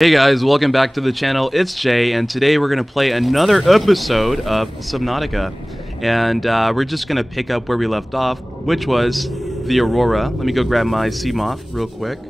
Hey guys, welcome back to the channel. It's Jay, and today we're going to play another episode of Subnautica. And uh, we're just going to pick up where we left off, which was the Aurora. Let me go grab my Seamoth real quick.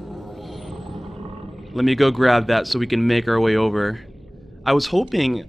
Let me go grab that so we can make our way over. I was hoping...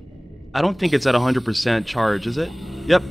I don't think it's at 100% charge, is it? Yep.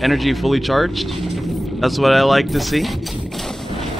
Energy fully charged. That's what I like to see.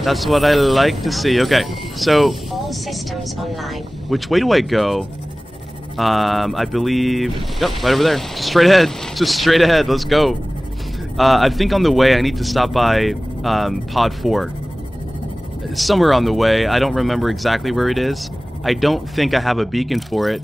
That's what I like to see. Okay, so All systems online. Which way do I go? Um, I believe... Yep, right over there. Just straight ahead. Just straight ahead. Let's go. Uh, I think on the way I need to stop by um, Pod 4. Somewhere on the way. I don't remember exactly where it is. I don't think I have a beacon for it.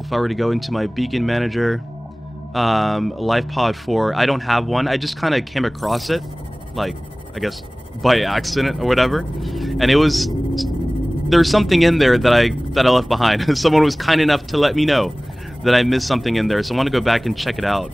If I were to go into my beacon manager, um, Life Pod 4, I don't have one. I just kind of came across it, like, I guess, by accident or whatever. And it was there's something in there that I that I left behind. Someone was kind enough to let me know that I missed something in there, so I want to go back and check it out.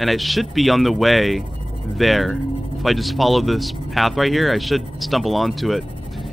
And it should be on the way there. If I just follow this path right here, I should stumble onto it.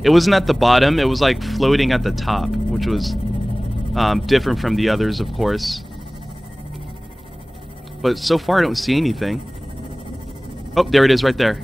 It wasn't at the bottom; it was like floating at the top, which was um, different from the others, of course. But so far, I don't see anything. Oh, there it is, right there.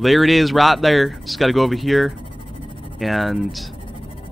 There it is, right there. Just gotta go over here and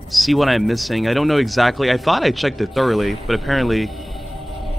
see what I'm missing. I don't know exactly. I thought I checked it thoroughly, but apparently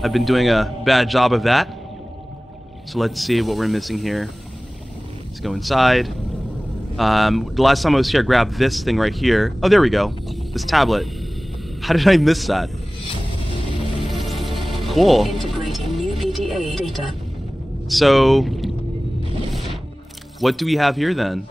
I've been doing a bad job of that. So let's see what we're missing here. Let's go inside. Um, the last time I was here, I grabbed this thing right here. Oh, there we go. This tablet. How did I miss that? Cool. Integrating new PDA data. So, what do we have here then?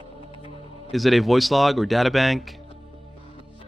Is it a voice log or data bank?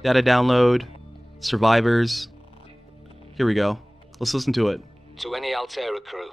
Data download? Survivors? Here we go. Let's listen to it. to any Alterra crew.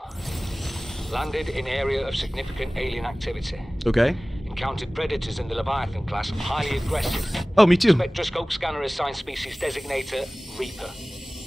Landed in area of significant alien activity. Okay. Encountered predators in the Leviathan class, highly aggressive. Oh, me too. Spectroscope scanner assigned species designator Reaper.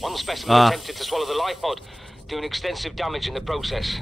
One specimen Ah. attempted to swallow the life pod, doing extensive damage in the process.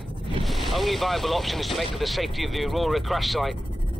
Only viable option is to make for the safety of the Aurora crash site.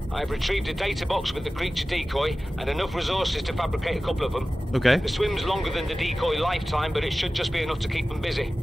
I have retrieved a data box with the creature decoy and enough resources to fabricate a couple of them. Okay. The swim's longer than the decoy lifetime, but it should just be enough to keep them busy.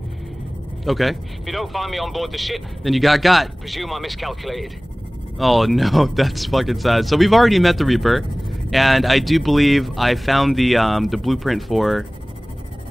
Okay. If you don't find me on board the ship, Then you got got. presume I miscalculated. Oh no, that's fucking sad. So we've already met the Reaper, and I do believe I found the um, the blueprint for.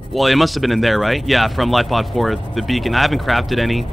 Well, it must have been in there, right? Yeah, from LifePod 4, the beacon. I haven't crafted any.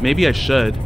Maybe I should.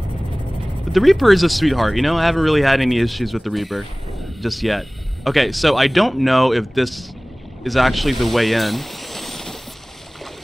But the Reaper is a sweetheart, you know? I haven't really had any issues with the Reaper just yet. Okay, so I don't know if this is actually the way in.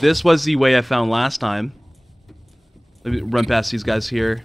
This was the way I found last time. Let me run past these guys here.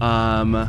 Um,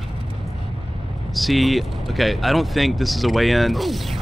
see, okay, I don't think this is a way in.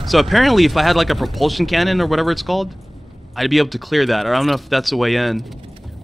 So apparently if I had like a propulsion cannon or whatever it's called, I'd be able to clear that. Or I don't know if that's a way in.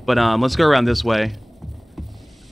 But um, let's go around this way.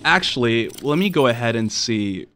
Actually, let me go ahead and see.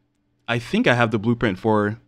I think I have the blueprint for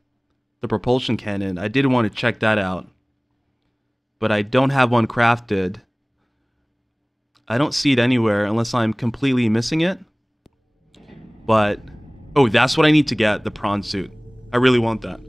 the propulsion cannon. I did want to check that out. But I don't have one crafted. I don't see it anywhere unless I'm completely missing it. But oh, that's what I need to get, the prawn suit. I really want that.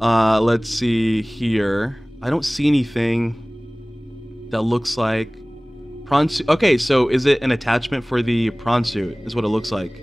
Uh, let's see here. I don't see anything that looks like prawn suit. Okay, so is it an attachment for the prawn suit? Is what it looks like.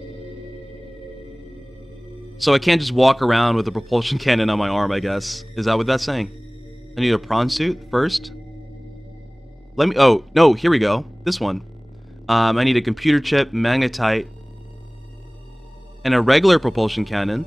So I can't just walk around with a propulsion cannon on my arm, I guess. Is that what that's saying? I need a prawn suit first. Let me. Oh no, here we go. This one. Um, I need a computer chip, magnetite, and a regular propulsion cannon.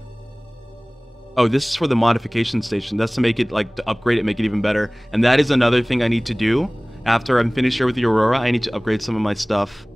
Oh, this is for the modification station. That's to make it like to upgrade it, make it even better. And that is another thing I need to do after I'm finished here with the Aurora. I need to upgrade some of my stuff.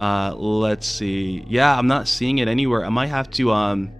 Uh, let's see. Yeah, I'm not seeing it anywhere. I might have to um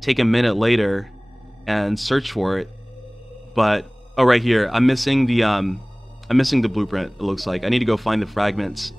take a minute later and search for it. But oh, right here. I'm missing the um I'm missing the blueprint. It looks like I need to go find the fragments.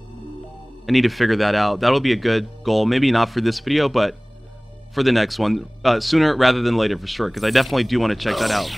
I need to figure that out. That'll be a good goal. Maybe not for this video, but for the next one. Uh, sooner rather than later, for sure. Because I definitely do want to check that out.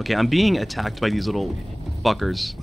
Okay, I'm being attacked by these little fuckers.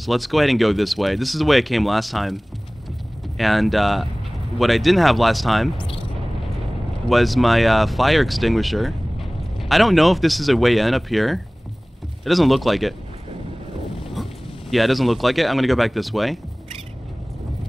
So let's go ahead and go this way. This is the way I came last time. And uh, what I didn't have last time was my uh, fire extinguisher. I don't know if this is a way in up here. It doesn't look like it. Yeah, it doesn't look like it. I'm gonna go back this way.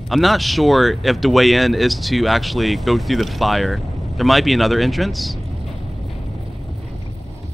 I'm not sure if the way in is to actually go through the fire. There might be another entrance.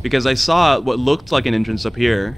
Because I saw what looked like an entrance up here.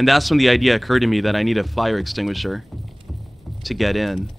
And that's when the idea occurred to me that I need a fire extinguisher to get in.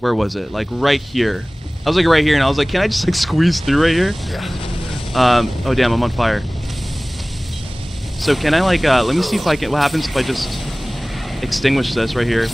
Where was it? Like right here. I was like right here and I was like, can I just like squeeze through right here? Yeah. Um, oh damn, I'm on fire. So can I like, uh, let me see if I can, what happens if I just extinguish this right here.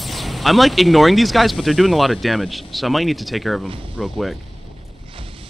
I'm like ignoring these guys, but they're doing a lot of damage. So I might need to take care of them real quick.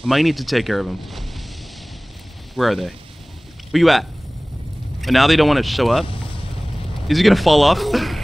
I might need to take care of them. Where are they? Where you at? And now they don't want to show up? Is he gonna fall off?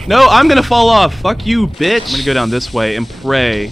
no, I'm gonna fall off. Fuck you, bitch. I'm gonna go down this way and pray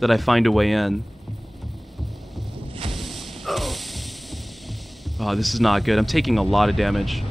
that I find a way in. Oh, this is not good. I'm taking a lot of damage.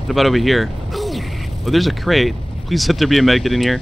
What about over here? Oh, there's a crate. Please let there be a medkit in here.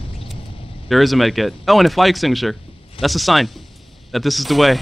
There is a medkit. Oh, and a fire extinguisher. That's a sign that this is the way.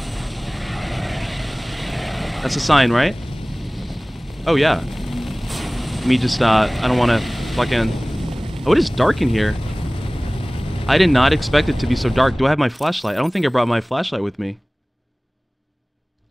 That's a sign, right? Oh, yeah. Me just, uh, I don't want to fucking... Oh, it is dark in here. I did not expect it to be so dark. Do I have my flashlight? I don't think I brought my flashlight with me.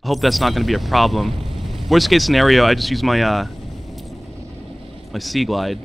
I hope that's not going to be a problem. Worst case scenario, I just use my, uh, my Sea Glide.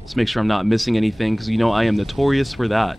Let's make sure I'm not missing anything, because you know I am notorious for that.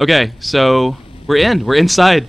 Okay, so we're in. We're inside.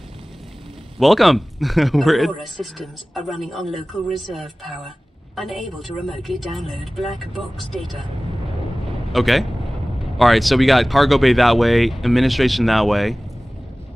Welcome. we're in. Systems are running on local reserve power, unable to remotely download black box data. Okay. All right, so we got cargo bay that way, administration that way.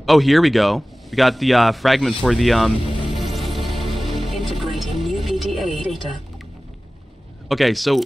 Oh, here we go. We got the uh, fragment for the um. Integrating new PDA data. Okay, so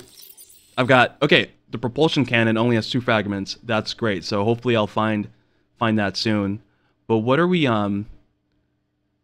I've got okay. The propulsion cannon only has two fragments. That's great. So hopefully I'll find find that soon. But what are we um?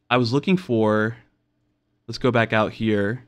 I was looking for. Let's go back out here.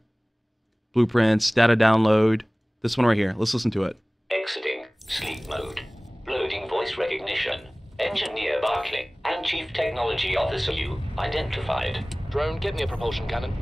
Blueprints, data download. This one right here. Let's listen to it. Exiting sleep mode. Loading voice recognition. Engineer Barclay and Chief Technology Officer you identified. Drone, get me a propulsion cannon.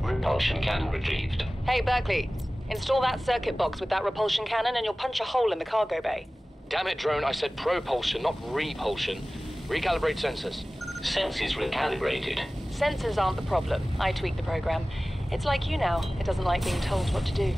Repulsion cannon retrieved. Hey, Berkeley. Install that circuit box with that repulsion cannon and you'll punch a hole in the cargo bay. Damn it, drone, I said propulsion, not repulsion. Recalibrate sensors. Sensors recalibrated. Sensors aren't the problem. I tweak the program. It's like you now. It doesn't like being told what to do.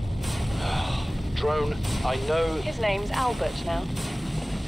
Drone, I know. His name's Albert now.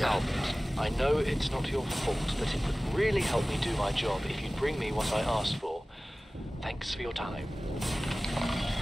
Albert, I know it's not your fault, but it would really help me do my job if you'd bring me what I asked for. Thanks for your time.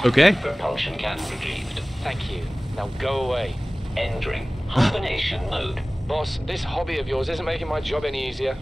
Okay. Propulsion cannon retrieved. Thank you. Now go away. Entering hibernation mode. Boss, this hobby of yours isn't making my job any easier.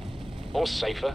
Or safer.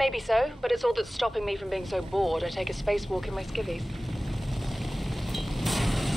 Maybe so, but it's all that's stopping me from being so bored I take a spacewalk in my skivvies.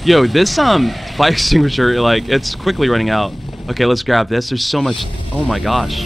Yo, this um fire extinguisher, like, it's quickly running out. Okay, let's grab this. There's so much. Oh my gosh.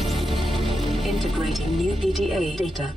Integrating new PDA data.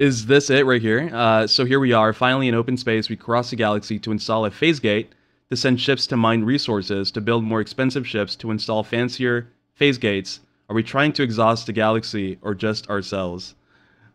Is this it right here? Uh, so here we are, finally in open space. We cross the galaxy to install a phase gate to send ships to mine resources, to build more expensive ships, to install fancier phase gates. Are we trying to exhaust the galaxy or just ourselves?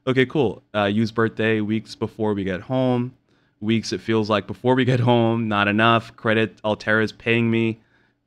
Okay, cool. Uh, use birthday weeks before we get home. Weeks it feels like before we get home. Not enough. Credit Alterra's paying me.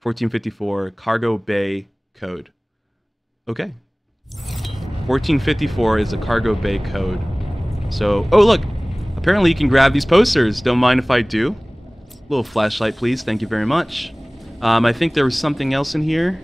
1454 cargo bay code. Okay. 1454 is a cargo bay code. So, oh look, apparently you can grab these posters. Don't mind if I do. Little flashlight, please. Thank you very much. Um, I think there was something else in here.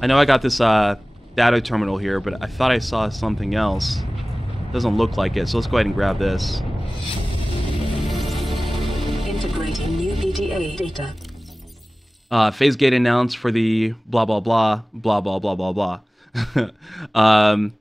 I know I got this uh, data terminal here, but I thought I saw something else. Doesn't look like it, so let's go ahead and grab this. Integrating new PDA data. Uh, phase gate announced for the blah blah blah blah blah blah blah blah. um,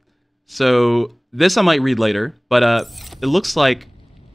so this I might read later, but uh, it looks like,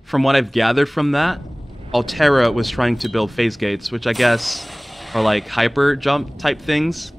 from what I've gathered from that, Alterra was trying to build phase gates, which I guess are like hyper jump type things,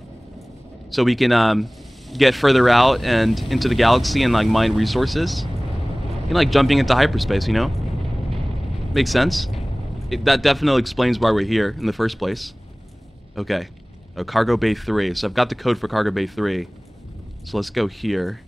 so we can um, get further out and into the galaxy and like mine resources. You know, like jumping into hyperspace, you know? Makes sense. It, that definitely explains why we're here in the first place. Okay. Oh, Cargo Bay 3. So I've got the code for Cargo Bay 3. So let's go here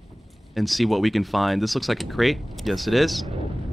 and see what we can find. This looks like a crate. Yes, it is.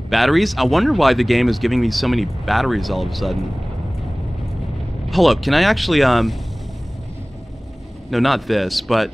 Batteries. I wonder why the game is giving me so many batteries all of a sudden. Hold up, can I actually, um... No, not this, but...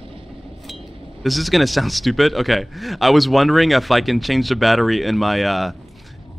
This is gonna sound stupid. Okay. I was wondering if I can change the battery in my, uh...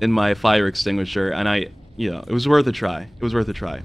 In my fire extinguisher, and I... You know, it was worth a try. It was worth a try.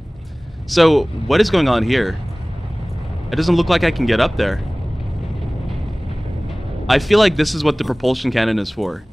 So, what is going on here? It doesn't look like I can get up there. I feel like this is what the propulsion cannon is for.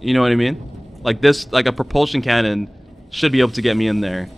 You know what I mean? Like this, like a propulsion cannon should be able to get me in there,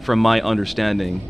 from my understanding.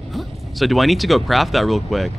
So do I need to go craft that real quick?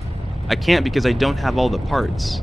I can't because I don't have all the parts.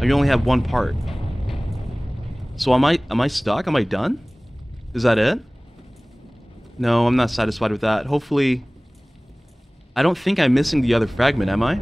I only have one part. So am I, am I stuck? Am I done? Is that it? No, I'm not satisfied with that. Hopefully... I don't think I'm missing the other fragment, am I?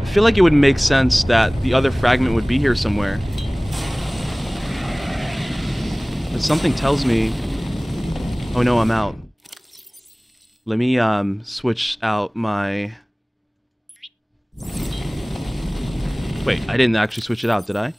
I feel like it would make sense that the other fragment would be here somewhere. But something tells me... Oh no, I'm out. Let me um, switch out my... Wait, I didn't actually switch it out, did I?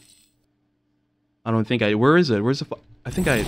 I don't think I... Where is it? Where's the... I think I...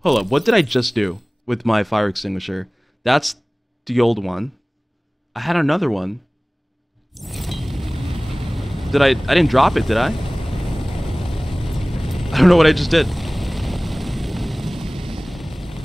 Hold up, what did I just do with my fire extinguisher? That's the old one. I had another one. Did I... I didn't drop it, did I? I don't know what I just did.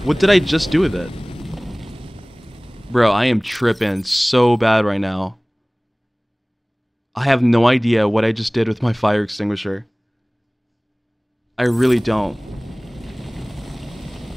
What did I just do with it? Bro, I am tripping so bad right now. I have no idea what I just did with my fire extinguisher. I really don't.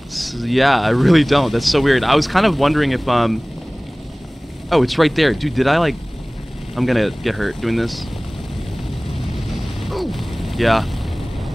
So, yeah, I really don't. That's so weird. I was kind of wondering if, um... Oh, it's right there. Dude, did I, like... I'm gonna get hurt doing this. Yeah.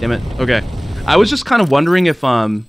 Damn it. Okay. I was just kind of wondering if, um...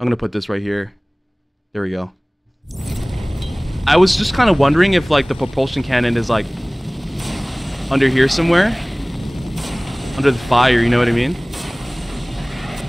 I'm gonna put this right here. There we go. I was just kind of wondering if, like, the propulsion cannon is, like, under here somewhere. Under the fire, you know what I mean?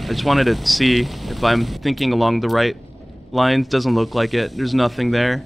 I just wanted to see if I'm thinking along the right lines. Doesn't look like it. There's nothing there.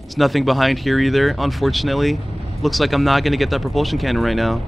There's nothing behind here either, unfortunately. Looks like I'm not going to get that propulsion cannon right now.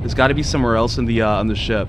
There's got to be somewhere else in the uh, on the ship.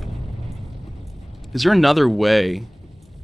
Is there another way?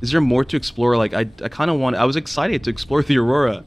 Is there more to explore? Like, I, I kind of want... I was excited to explore the Aurora.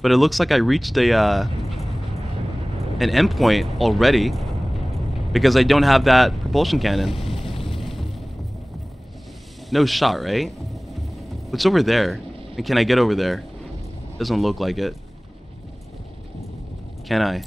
But it looks like I reached a... Uh, an endpoint already. Because I don't have that propulsion cannon. No shot, right? What's over there? And can I get over there? Doesn't look like it. Can I?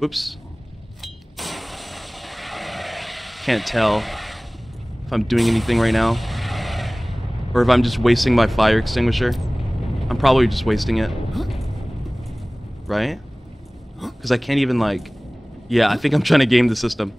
Whoops. Can't tell if I'm doing anything right now. Or if I'm just wasting my fire extinguisher. I'm probably just wasting it. Right? Because I can't even like... Yeah, I think I'm trying to game the system.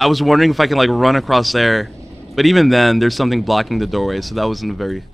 I was wondering if I can like run across there. But even then, there's something blocking the doorway, so that wasn't a very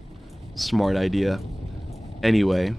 smart idea. Anyway.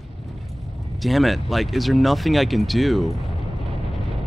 Damn it, like, is there nothing I can do?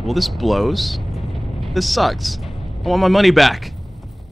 Well, this blows. This sucks. I want my money back.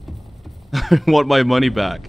I want my money back.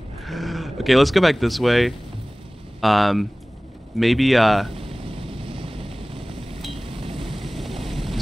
Okay, let's go back this way. Um, maybe, uh...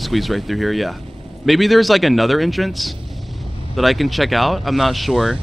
Squeeze right through here, yeah. Maybe there's, like, another entrance that I can check out. I'm not sure.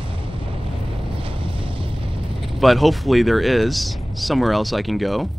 But hopefully there is somewhere else I can go.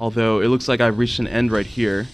Although, it looks like I've reached an end right here.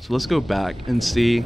So let's go back and see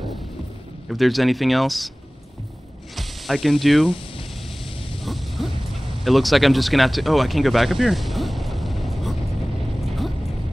if there's anything else I can do. It looks like I'm just gonna have to... Oh, I can't go back up here?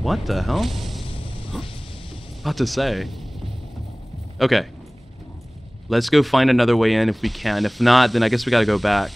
What the hell? About to say. Okay. Let's go find another way in if we can. If not, then I guess we gotta go back.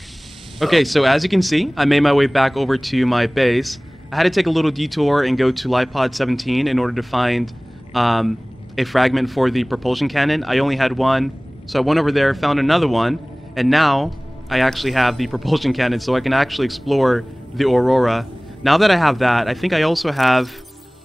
Okay, so as you can see, I made my way back over to my base. I had to take a little detour and go to life pod 17 in order to find um, a fragment for the propulsion cannon. I only had one, so I went over there, found another one, and now I actually have the propulsion cannon, so I can actually explore the Aurora. Now that I have that, I think I also have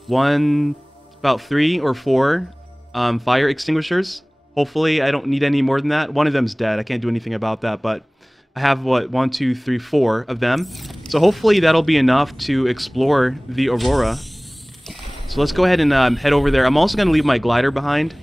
one, about three or four um, fire extinguishers. Hopefully, I don't need any more than that. One of them's dead. I can't do anything about that, but I have, what, one, two, three, four of them. So hopefully that'll be enough to explore the Aurora. So let's go ahead and um, head over there. I'm also going to leave my glider behind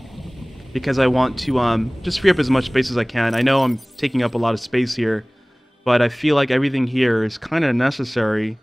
because I want to um, just free up as much space as I can. I know I'm taking up a lot of space here, but I feel like everything here is kind of necessary.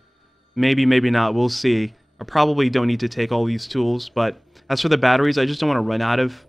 Maybe, maybe not. We'll see. I probably don't need to take all these tools, but as for the batteries, I just don't want to run out of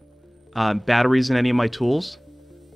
um, batteries in any of my tools.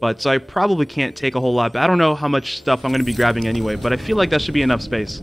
But so I probably can't take a whole lot. But I don't know how much stuff I'm going to be grabbing anyway. But I feel like that should be enough space.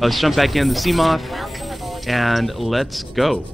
Let's jump back in the Seamoth and let's go.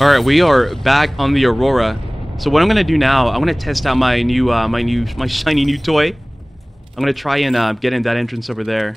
All right, we are back on the Aurora. So what I'm gonna do now, I'm gonna test out my new, uh, my new, my shiny new toy. I'm gonna try and uh, get in that entrance over there.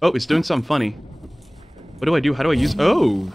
Oh, it's doing something funny. What do I do? How do I use? Oh,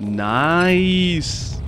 nice.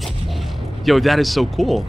Yo, that is so cool.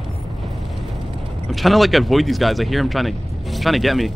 I'm trying to like avoid these guys. I hear them trying to, trying to get me.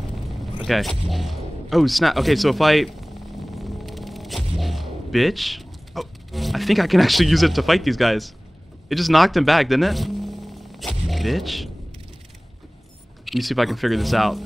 Okay. Oh snap. Okay, so if I, bitch. Oh, I think I can actually use it to fight these guys. It just knocked him back, didn't it? Bitch. Let me see if I can figure this out.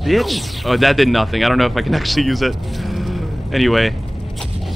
Bitch. Oh, that did nothing. I don't know if I can actually use it. Anyway,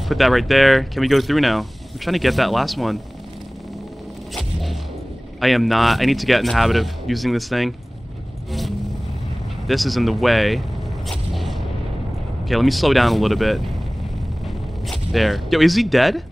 put that right there. Can we go through now? I'm trying to get that last one. I am not. I need to get in the habit of using this thing. This is in the way. Okay, let me slow down a little bit. There. Yo, is he dead?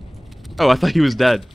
Oh, I thought he was dead.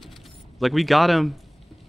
Like, we got him.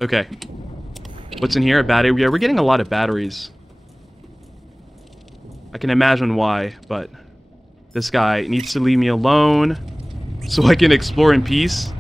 Okay. What's in here? A battery? Yeah, we're getting a lot of batteries. I can imagine why, but this guy needs to leave me alone so I can explore in peace.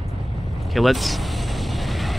Okay, let's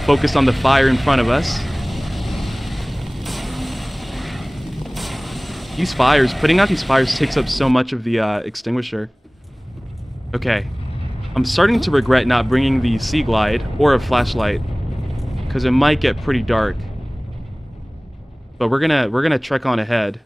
focus on the fire in front of us. These fires, putting out these fires takes up so much of the uh, extinguisher. Okay. I'm starting to regret not bringing the Sea Glide or a flashlight because it might get pretty dark. But we're gonna we're gonna trek on ahead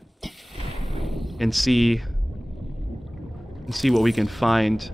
and see and see what we can find.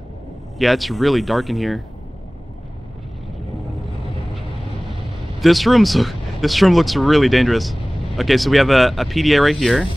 Yeah, it's really dark in here. This room's this room looks really dangerous. Okay, so we have a, a PDA right here.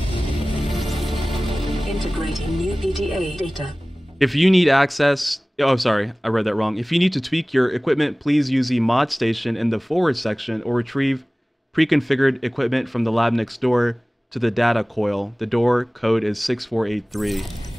Integrating new PDA data. If you need access, oh sorry, I read that wrong. If you need to tweak your equipment, please use the mod station in the forward section or retrieve pre-configured equipment from the lab next door to the data coil. The door code is 6483.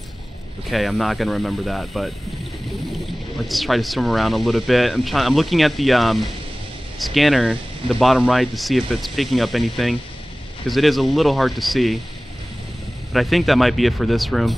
Okay, I'm not gonna remember that, but let's try to swim around a little bit. I'm trying. I'm looking at the um, scanner in the bottom right to see if it's picking up anything, because it is a little hard to see. But I think that might be it for this room.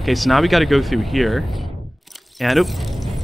Okay, so now we got to go through here, and oop,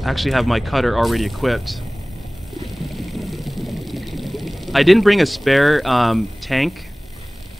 I actually have my cutter already equipped. I didn't bring a spare um, tank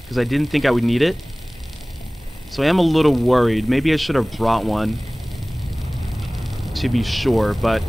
because I didn't think I would need it. So I am a little worried. Maybe I should have brought one to be sure, but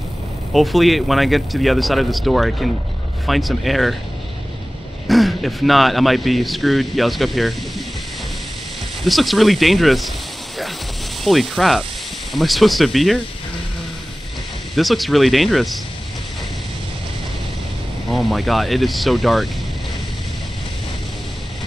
hopefully when I get to the other side of this door I can find some air. if not, I might be screwed. Yeah, let's go up here. This looks really dangerous. Holy crap. Am I supposed to be here? This looks really dangerous. Oh my god, it is so dark.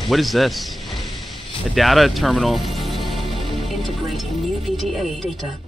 What is this? A data terminal. Data.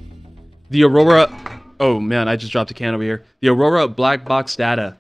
The Aurora... Oh man, I just dropped a can over here. The Aurora black box data.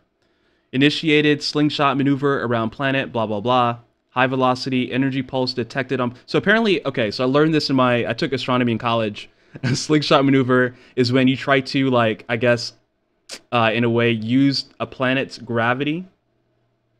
Initiated slingshot maneuver around planet, blah, blah, blah. High velocity energy pulse detected on... So apparently, okay, so I learned this in my... I took astronomy in college. A slingshot maneuver is when you try to, like, I guess, uh, in a way, use a planet's gravity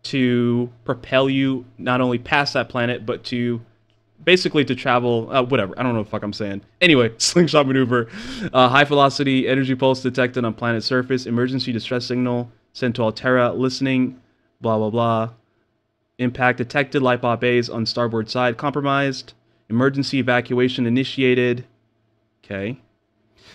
to propel you not only past that planet, but to basically to travel, uh, whatever. I don't know what the fuck I'm saying. Anyway, slingshot maneuver. Uh, high velocity energy pulse detected on planet surface. Emergency distress signal sent to Alterra. Listening, blah, blah, blah. Impact detected. Light pod bays on starboard side compromised. Emergency evacuation initiated. Okay.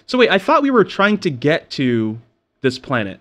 So wait, I thought we were trying to get to this planet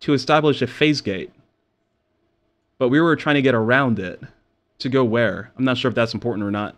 to establish a phase gate. But we were trying to get around it to go where? I'm not sure if that's important or not.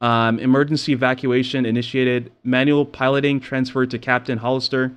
Um, emergency evacuation initiated. Manual piloting transferred to Captain Hollister.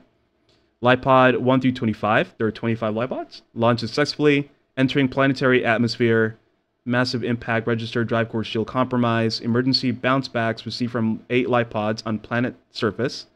Lifepod 1 through 25. There are 25 lifepods. Launched successfully. Entering planetary atmosphere. Massive impact registered. Drive core shield compromise. Emergency bounce backs received from 8 lifepods on planet surface.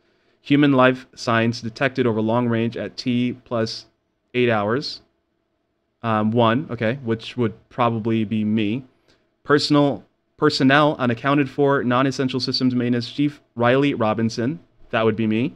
Human life signs detected over long range at T plus 8 hours. Um, one, okay, which would probably be me. Personal personnel unaccounted for, non-essential systems maintenance chief Ryley Robinson. That would be me.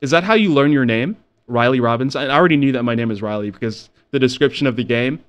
Is that how you learn your name? Ryley Robinson? I already knew that my name is Ryley because the description of the game,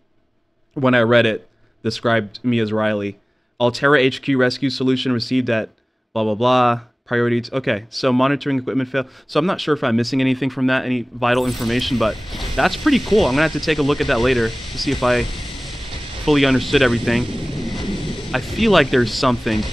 when I read it, described me as Ryley. Alterra HQ rescue solution received at blah blah blah. Priorities. Okay, so monitoring equipment fail. So I'm not sure if I'm missing anything from that, any vital information, but that's pretty cool. I'm gonna have to take a look at that later to see if I fully understood everything. I feel like there's something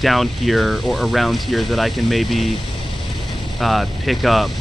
down here or around here that I can maybe uh, pick up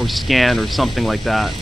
or scan or something like that.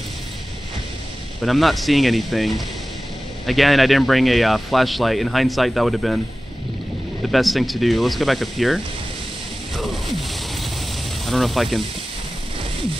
But I'm not seeing anything. Again, I didn't bring a uh, flashlight. In hindsight, that would have been the best thing to do. Let's go back up here. I don't know if I can...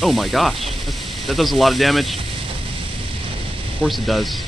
Oh my gosh. That, that does a lot of damage. Of course it does.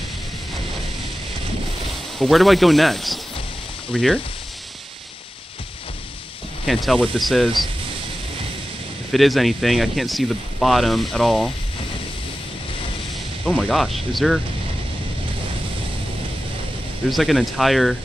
But where do I go next? Over here? Can't tell what this is. If it is anything, I can't see the bottom at all. Oh my gosh, is there... There's like an entire...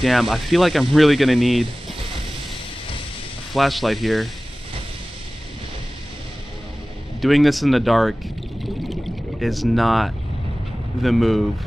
Damn, I feel like I'm really gonna need a flashlight here. Doing this in the dark is not the move.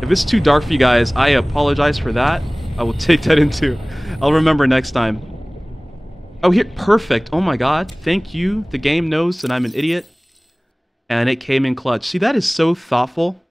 If it's too dark for you guys, I apologize for that. I will take that into... I'll remember next time. Oh, here, perfect. Oh my god, thank you. The game knows that I'm an idiot. And it came in clutch. See, that is so thoughtful.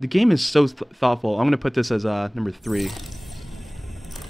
The game is so th thoughtful. I'm going to put this as uh, number three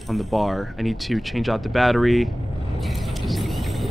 on the bar. I need to change out the battery.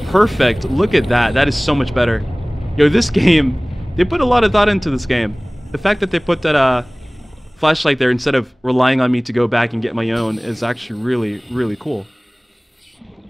Perfect. Look at that. That is so much better. Yo, this game, they put a lot of thought into this game. The fact that they put that uh, flashlight there instead of relying on me to go back and get my own is actually really, really cool.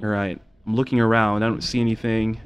Alright, I'm looking around. I don't see anything.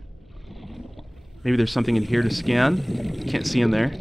Maybe there's something in here to scan. Can't see in there.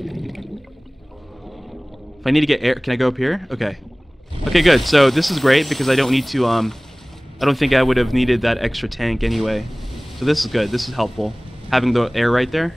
If I need to get air, can I go up here? Okay. Okay, good. So this is great because I don't need to, um, I don't think I would have needed that extra tank anyway. So this is good. This is helpful. Having the air right there.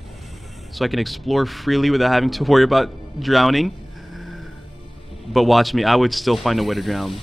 So I can explore freely without having to worry about drowning. But watch me, I would still find a way to drown.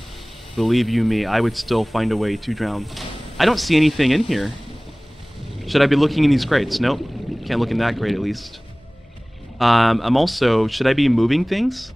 Believe you me, I would still find a way to drown. I don't see anything in here. Should I be looking in these crates? Nope. Can't look in that crate at least. Um, I'm also... Should I be moving things?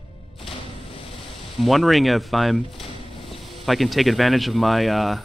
I'm wondering if I'm... If I can take advantage of my, uh,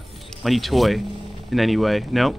my new toy in any way. Nope.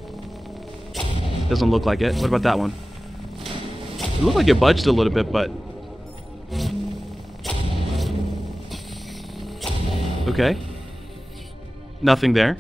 Doesn't look like it. What about that one? It looked like it budged a little bit, but... Okay. Nothing there.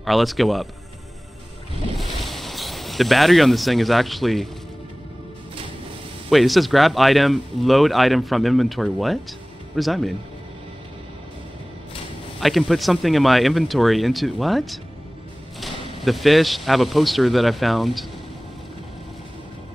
Alright, let's go up. The battery on this thing is actually... Wait, it says grab item, load item from inventory. What? What does that mean? I can put something in my inventory into... What? The fish. I have a poster that I found.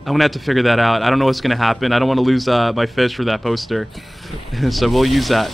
I'm going to have to figure that out. I don't know what's going to happen. I don't want to lose uh, my fish for that poster. so we'll use that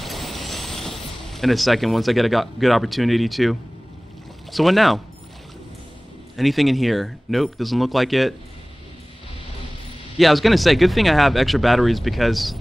in a second once I get a good opportunity to. So what now? Anything in here? Nope, doesn't look like it. Yeah, I was gonna say, good thing I have extra batteries because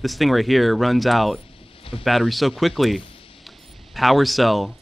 this thing right here runs out of battery so quickly. Power cell.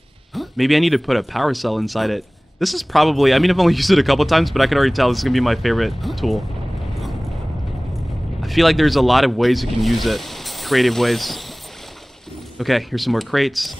Maybe I need to put a power cell inside it. This is probably, I mean, I've only used it a couple times, but I can already tell this is gonna be my favorite tool. I feel like there's a lot of ways you can use it. Creative ways. Okay, here's some more crates.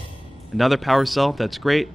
Another power cell, that's great.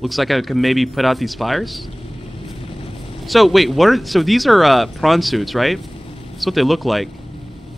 Looks like I can maybe put out these fires. So, wait, what are... So these are uh, prawn suits, right? That's what they look like.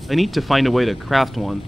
I need to find a way to craft one.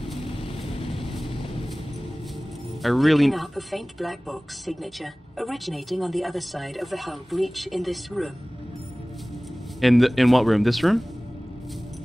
I really... Picking up a faint black box signature, originating on the other side of the hull breach in this room. In the in what room? This room?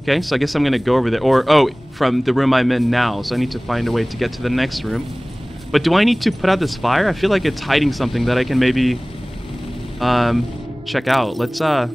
Okay, so I guess I'm gonna go over there. Or, oh, from the room I'm in now. So I need to find a way to get to the next room. But do I need to put out this fire? I feel like it's hiding something that I can maybe um, check out. Let's, uh,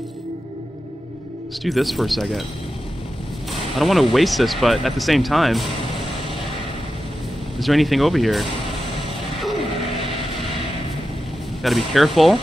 let's do this for a second. I don't want to waste this, but at the same time, is there anything over here? Gotta be careful.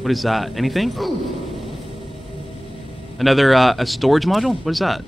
What is that? Anything? Another, uh, a storage module? What is that?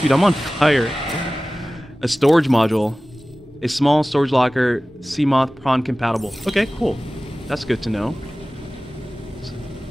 Dude, I'm on fire. A storage module. A small storage locker, Seamoth prawn compatible. Okay, cool. That's good to know.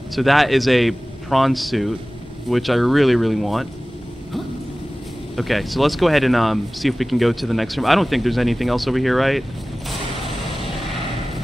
So that is a prawn suit, which I really, really want. Okay, so let's go ahead and um, see if we can go to the next room. I don't think there's anything else over here, right?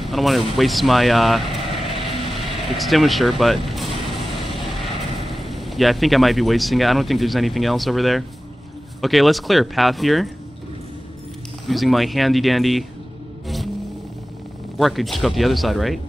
I don't want to waste my uh, extinguisher, but... Yeah, I think I might be wasting it. I don't think there's anything else over there. Okay, let's clear a path here. Using my handy-dandy... Or I could just go up the other side, right?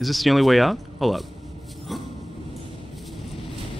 Is this the only way out? Hold up.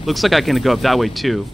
Looks like I can go up that way, too.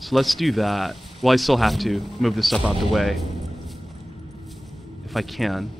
So let's do that. Well, I still have to move this stuff out the way. I can.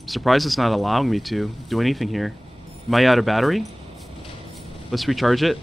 I'm surprised it's not allowing me to do anything here. Am I out of battery? Let's recharge it.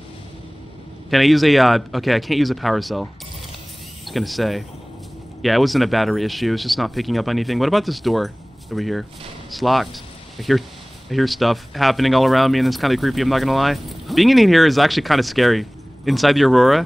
Can I use a, uh, okay, I can't use a power cell. I was gonna say. Yeah, it wasn't a battery issue, it's just not picking up anything. What about this door over here? It's locked. I hear, I hear stuff happening all around me and it's kind of creepy, I'm not gonna lie. Being in here is actually kind of scary. Inside the Aurora,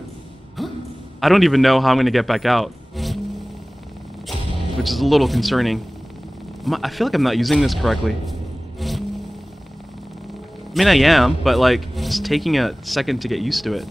I don't even know how I'm gonna get back out. Which is a little concerning. I feel like I'm not using this correctly. I mean, I am, but like, it's taking a second to get used to it.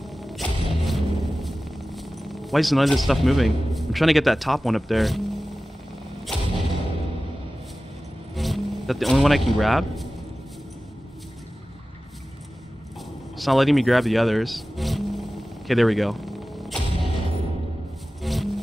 Why is none of this stuff moving? I'm trying to get that top one up there. Is that the only one I can grab? It's not letting me grab the others. Okay, there we go.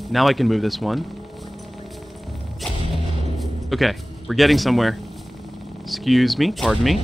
Now I can move this one. Okay, we're getting somewhere. Excuse me, pardon me.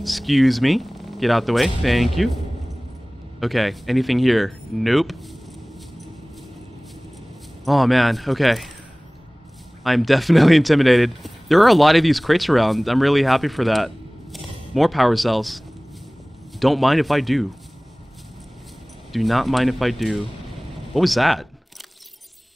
Excuse me. Get out the way, thank you. Okay, anything here? Nope. Oh man, okay. I'm definitely intimidated. There are a lot of these crates around. I'm really happy for that. More power cells. Don't mind if I do. Do not mind if I do. What was that?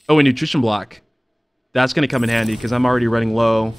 Oh, a nutrition block. That's going to come in handy because I'm already running low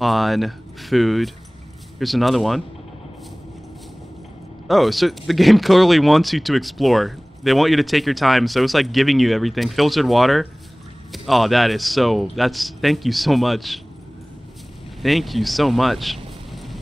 on food. Here's another one. Oh, so the game clearly wants you to explore. They want you to take your time, so it's like giving you everything. Filtered water. Oh, that is so... That's... Thank you so much. Thank you so much.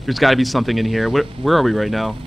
There's got to be something in here. Where, where are we right now?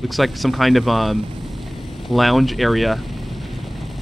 Looks like some kind of um, lounge area.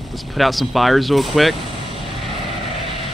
Let's put out some fires real quick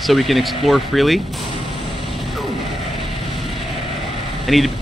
so we can explore freely. I need to...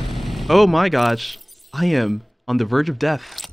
Oh my gosh. I am on the verge of death.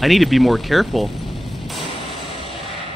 I need to be more careful.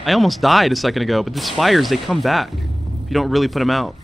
I almost died a second ago, but these fires, they come back if you don't really put them out.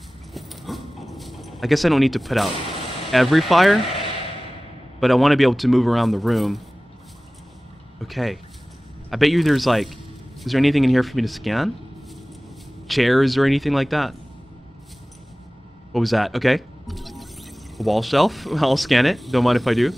I guess I don't need to put out every fire, but I want to be able to move around the room. Okay. I bet you there's like... Is there anything in here for me to scan? Chairs or anything like that? What was that? Okay. A wall shelf. I'll scan it. Don't mind if I do.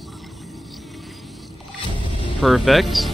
Perfect.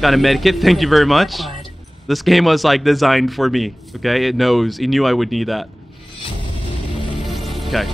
Got a medkit. Thank you very much. This game was like designed for me. Okay, it knows. It knew I would need that. Okay.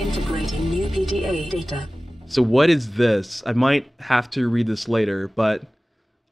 Integrating new PDA data. So what is this? I might have to read this later, but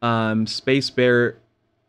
um, Space Bear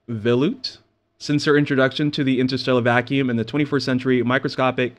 Velouté. Since their introduction to the interstellar vacuum in the 21st century, microscopic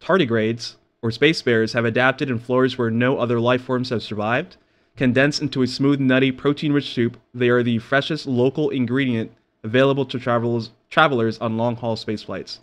tardigrades, or space bears, have adapted in floors where no other life forms have survived. Condensed into a smooth, nutty, protein-rich soup, they are the freshest local ingredient available to travelers travelers on long-haul space flights.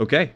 Okay.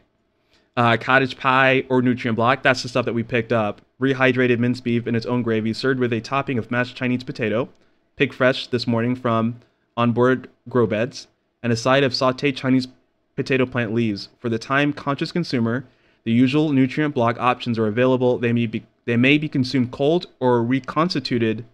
Uh, cottage pie or nutrient block, that's the stuff that we picked up. Rehydrated minced beef in its own gravy, served with a topping of mashed Chinese potato. Pig fresh this morning from onboard grow beds. And a side of sauteed Chinese potato plant leaves. For the time-conscious consumer, the usual nutrient block options are available. They may be they may be consumed cold or reconstituted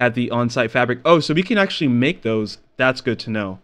at the on-site fabric. Oh, so we can actually make those. That's good to know.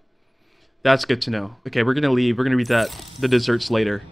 That's good to know. Okay, we're gonna leave. We're gonna read that the desserts later.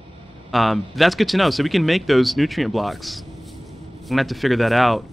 Um, that's good to know. So we can make those nutrient blocks. I'm gonna have to figure that out.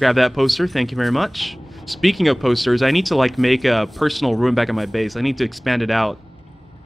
Grab that poster. Thank you very much. Speaking of posters, I need to like make a personal room back at my base. I need to expand it out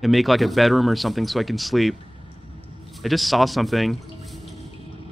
and make like a bedroom or something so I can sleep. I just saw something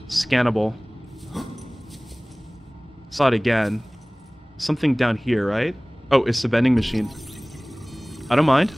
scannable. Saw it again. Something down here, right? Oh, it's the vending machine. I don't mind.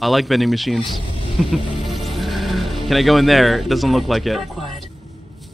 I like vending machines. Can I go in there? It doesn't look like it.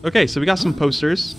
Okay, so we got some posters.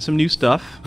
Some new stuff.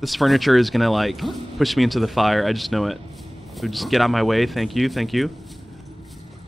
This furniture is gonna, like, push me into the fire. I just know it. So just get out of my way. Thank you, thank you.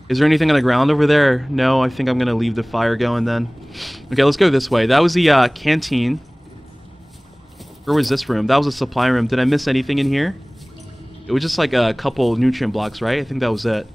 Is there anything on the ground over there? No, I think I'm gonna leave the fire going then. Okay, let's go this way. That was the uh, canteen. Where was this room? That was a supply room. Did I miss anything in here? It was just like a couple nutrient blocks, right? I think that was it.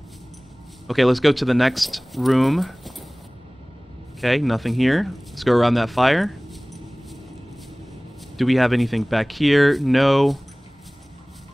Okay, let's go to the next room. Okay, nothing here. Let's go around that fire. Do we have anything back here? No.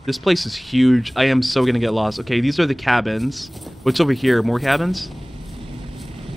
This place is huge. I am so gonna get lost. Okay, these are the cabins. What's over here? More cabins?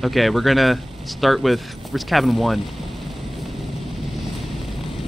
Okay, we're gonna start with... Where's cabin one?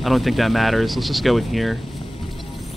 I don't think that matters. Let's just go in here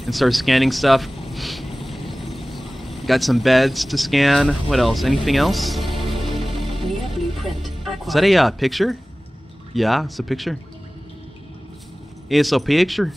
and start scanning stuff. Got some beds to scan. What else? Anything else? Near blueprint. Acquired. Is that a uh, picture? Yeah, it's a picture. It's a picture.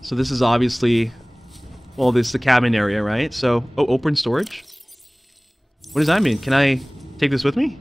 So this is obviously, well, this is the cabin area, right? So, oh, open storage. What does that mean? Can I take this with me?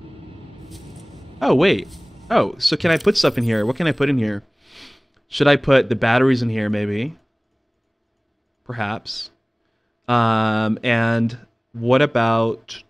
Oh, wait. Oh, so can I put stuff in here? What can I put in here? Should I put the batteries in here, maybe? Perhaps. Um, and what about...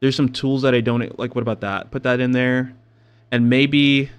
There's some tools that I don't... Like, what about that? Put that in there. And maybe...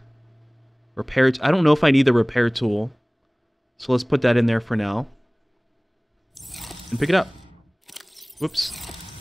Repair... I don't know if I need the repair tool. So let's put that in there for now. And pick it up. Whoops.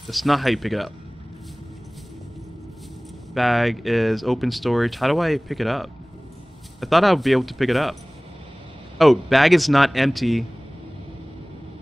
That's not how you pick it up. Bag is open storage. How do I pick it up? I thought I would be able to pick it up. Oh, bag is not empty.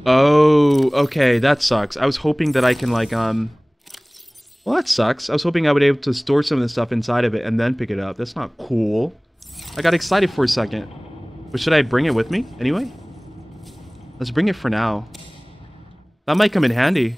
Oh, okay, that sucks. I was hoping that I can like um Well, that sucks. I was hoping I would be able to store some of the stuff inside of it and then pick it up. That's not cool. I got excited for a second. But should I bring it with me anyway? Let's bring it for now. That might come in handy.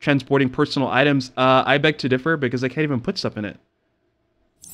Transporting personal items. Uh, I beg to differ because I can't even put stuff in it.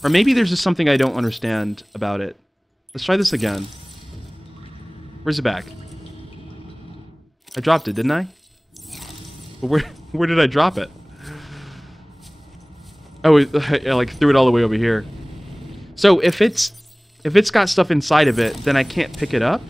Or maybe there's just something I don't understand about it. Let's try this again. Where's it back? I dropped it, didn't I? But where where did I drop it? Oh, I like threw it all the way over here. So if it's if it's got stuff inside of it, then I can't pick it up.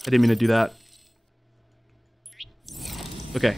I didn't mean to do that. Okay,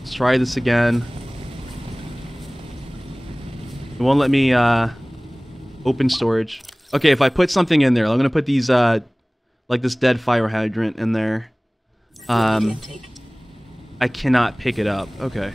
let's try this again. It won't let me uh, open storage. Okay, if I put something in there, I'm gonna put these uh, like this dead fire hydrant in there. Um, I cannot pick it up. Okay.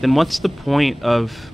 Then what's the point of...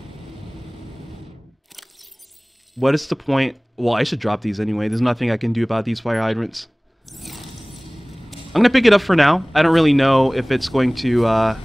What is the point... Well, I should drop these anyway. There's nothing I can do about these fire hydrants. I'm going to pick it up for now. I don't really know if it's going to uh,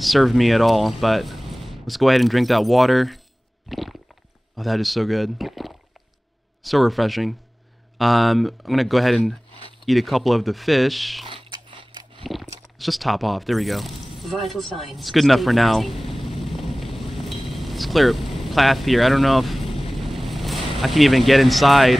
serve me at all, but let's go ahead and drink that water. Oh, that is so good. So refreshing. Um, I'm going to go ahead and eat a couple of the fish. Let's just top off. There we go. Vital signs. It's good enough for now. Let's clear a path here. I don't know if I can even get inside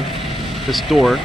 this door.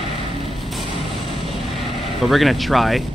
But we're going to try.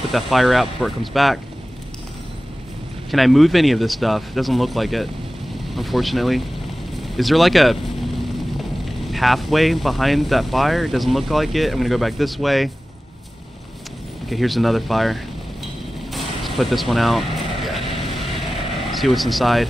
Put that fire out before it comes back. Can I move any of this stuff? It doesn't look like it, unfortunately. Is there like a pathway behind that fire? It doesn't look like it. I'm going to go back this way. Okay, here's another fire. Let's put this one out. See what's inside.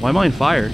Why am I on fire?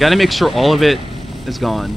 Gotta make sure all of it is gone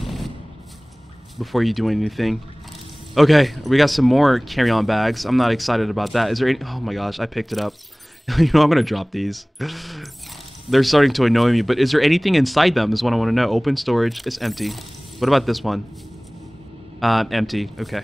before you do anything. Okay, we got some more carry-on bags. I'm not excited about that. Is there any... Oh my gosh, I picked it up. you know, I'm gonna drop these. They're starting to annoy me, but is there anything inside them is what I want to know. Open storage. It's empty. What about this one? Um, empty. Okay.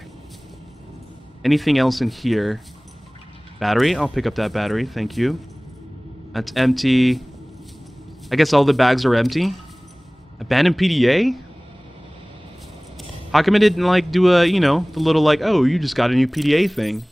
Anything else in here? Battery? I'll pick up that battery. Thank you. That's empty. I guess all the bags are empty. Abandoned PDA? How come it didn't, like, do a, you know, the little, like, oh, you just got a new PDA thing.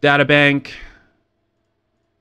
Data bank.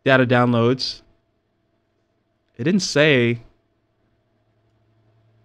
Data downloads. it didn't say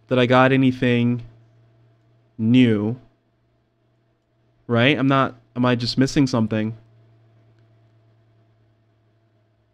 that I got anything new. Right? I'm not am I just missing something?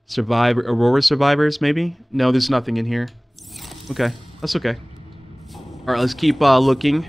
Survivor Aurora survivors maybe? No, there's nothing in here. Okay, that's okay. All right, let's keep uh, looking.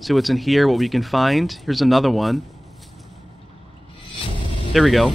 See what's in here, what we can find. Here's another one. There we go.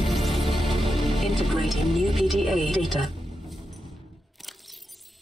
Integrating new PDA data.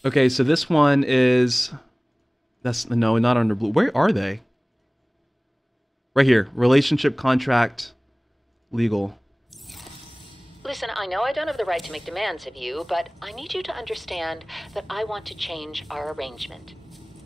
Okay, so this one is that's no, not under blue. Where are they? Right here. Relationship contract legal. Listen, I know I don't have the right to make demands of you, but I need you to understand that I want to change our arrangement.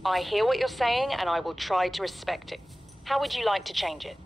I hear what you're saying, and I will try to respect it. How would you like to change it?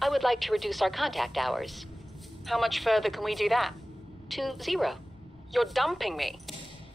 I would like to reduce our contact hours How much further can we do that? to zero. You're dumping me.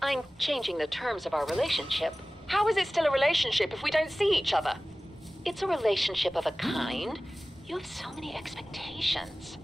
I'm changing the terms of our relationship. How is it still a relationship if we don't see each other? It's a relationship of a kind. You have so many expectations.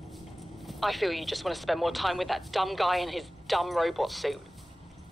I feel you just want to spend more time with that dumb guy in his dumb robot suit.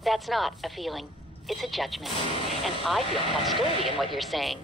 That's not a feeling. It's a judgment. And I feel hostility in what you're saying.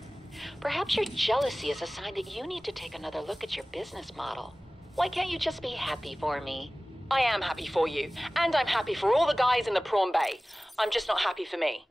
Perhaps your jealousy is a sign that you need to take another look at your business model. Why can't you just be happy for me? I am happy for you, and I'm happy for all the guys in the prawn bay. I'm just not happy for me.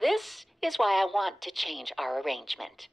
This is why I want to change our arrangement.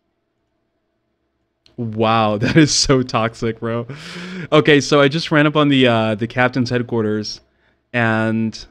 Wow, that is so toxic, bro. Okay, so I just ran up on the uh, the captain's headquarters, and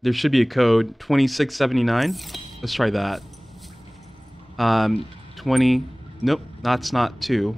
there should be a code twenty six seventy nine. Let's try that. Um, twenty. Nope, that's not two.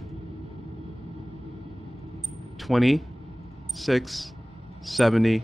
Twenty six seventy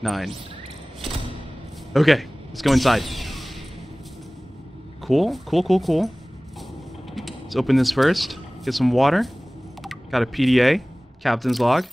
nine. Okay, let's go inside. Cool, cool, cool, cool. Let's open this first. Get some water. Got a PDA. Captain's log.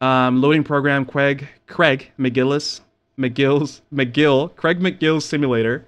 Um, loading program Craig Craig McGillis McGill's McGill Craig McGill simulator.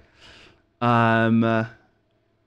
Um, uh,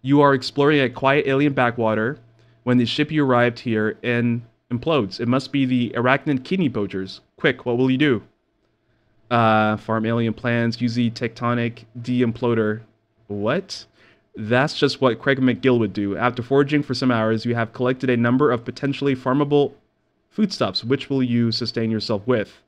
you are exploring a quiet alien backwater when the ship you arrived here in implodes. It must be the arachnid kidney poachers. Quick, what will you do? Uh, farm alien plans. Use the tectonic de-imploder. What? That's just what Craig McGill would do. After foraging for some hours, you have collected a number of potentially farmable foodstuffs. Which will you sustain yourself with?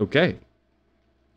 Okay.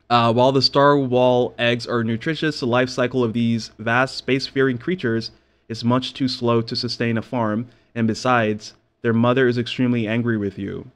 Uh, while the star wall eggs are nutritious, the life cycle of these vast space-faring creatures is much too slow to sustain a farm, and besides, their mother is extremely angry with you.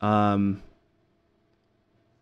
Um,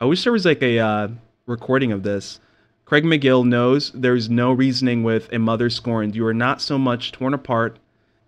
I wish there was like a uh, recording of this. Craig McGill knows there's no reasoning with a mother scorned. You are not so much torn apart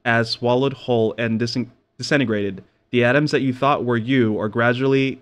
as swallowed whole and dis- disintegrated. The atoms that you thought were you are gradually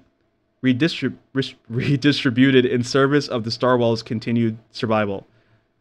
redistrib- redistributed in service of the Star Wall's continued survival.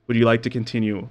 Would you like to continue?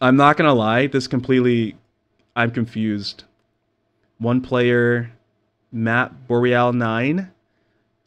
I'm not gonna lie, this completely I'm confused. One player map Boreal 9.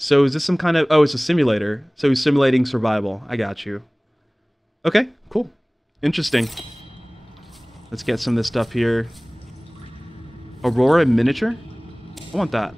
So is this some kind of oh, it's a simulator. So he's simulating survival. I got you. Okay, cool. Interesting. Let's get some of this stuff here. Aurora miniature? I want that.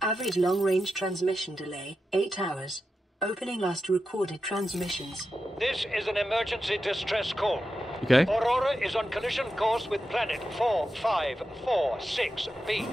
Average long-range transmission delay, 8 hours. Opening last recorded transmissions. This is an emergency distress call. Okay. Aurora is on collision course with planet 4546b.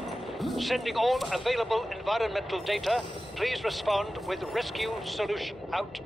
Sending all available environmental data. Please respond with rescue solution. Out.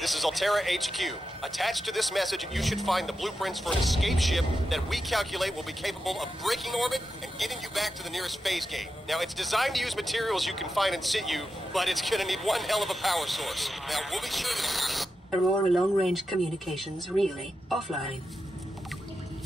This is Alterra HQ. Attached to this message, you should find the blueprints for an escape ship that we calculate will be capable of breaking orbit and getting you back to the nearest phase gate. Now, it's designed to use materials you can find in situ, but it's gonna need one hell of a power source. Now, we'll be sure to... Aurora long-range communications relay offline.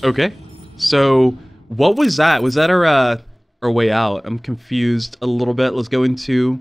Okay. So what was that? Was that our uh our way out? I'm confused a little bit. Let's go into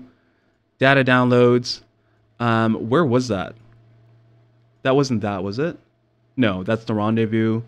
data downloads. Um where was that? That wasn't that, was it? No, that's the rendezvous.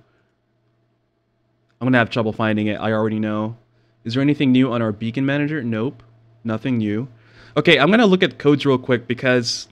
I'm gonna have trouble finding it. I already know. Is there anything new on our beacon manager? Nope. Nothing new. Okay, I'm gonna look at codes real quick because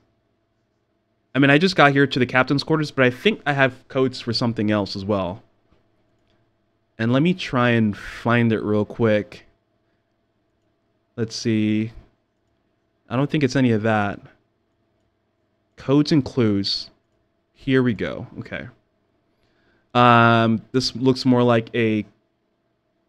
I mean I just got here to the captain's quarters, but I think I have codes for something else as well. And let me try and find it real quick. Let's see. I don't think it's any of that. Codes and clues. Here we go. Okay. Um, this looks more like a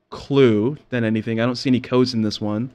clue than anything. I don't see any codes in this one.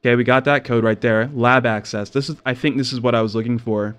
Okay, we got that code right there. Lab access. This is I think this is what I was looking for.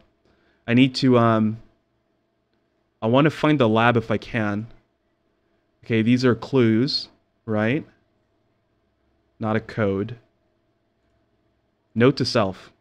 I need to um I want to find the lab if I can. Okay, these are clues, right? Not a code. Note to self.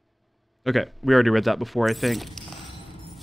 Okay, we already read that before, I think.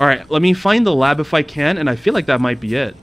Alright, let me find the lab if I can, and I feel like that might be it.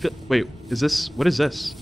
Feel, wait, is this... What is this?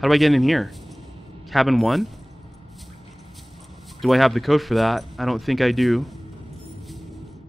How do I get in here? Cabin 1? Do I have the code for that? I don't think I do.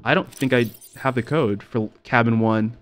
I don't think I have the code for cabin 1.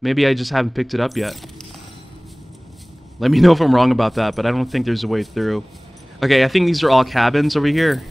Maybe I just haven't picked it up yet. Let me know if I'm wrong about that, but I don't think there's a way through. Okay, I think these are all cabins over here.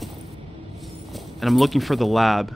And I'm looking for the lab.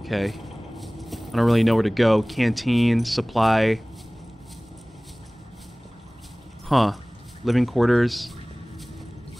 Okay. I don't really know where to go. Canteen, supply. Huh. Living quarters.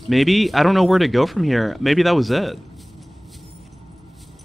Maybe, I don't know where to go from here. Maybe that was it.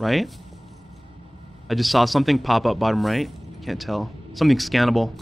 Right? I just saw something pop up bottom right. Can't tell. Something scannable.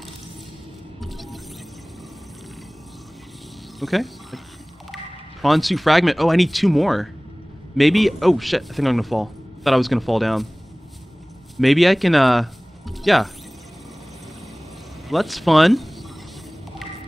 Okay. Prawn suit fragment. Oh, I need two more. Maybe... Oh, shit. I think I'm gonna fall. Thought I was gonna fall down. Maybe I can, uh... Yeah. That's fun.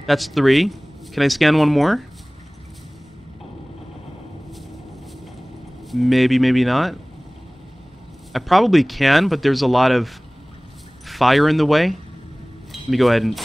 That's three. Can I scan one more? Maybe, maybe not. I probably can, but there's a lot of fire in the way. Let me go ahead and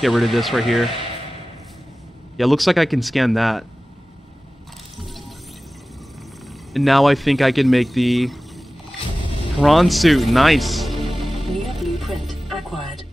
get rid of this right here. Yeah, looks like I can scan that. And now I think I can make the prawn suit. Nice. New blueprint acquired.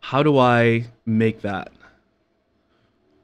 How do I make that?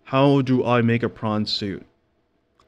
How do I make a prawn suit?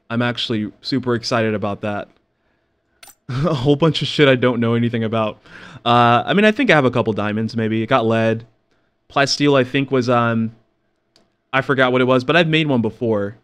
I'm actually super excited about that. a whole bunch of shit I don't know anything about. Uh, I mean, I think I have a couple diamonds, maybe. It got lead. Plasteel, I think, was, um... I forgot what it was, but I've made one before.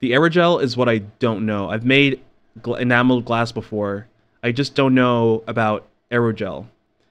The aerogel is what I don't know. I've made gl enameled glass before. I just don't know about aerogel.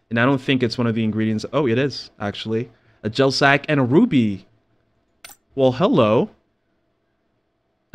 And I don't think it's one of the ingredients. Oh, it is, actually. A gel sack and a ruby. Well, hello.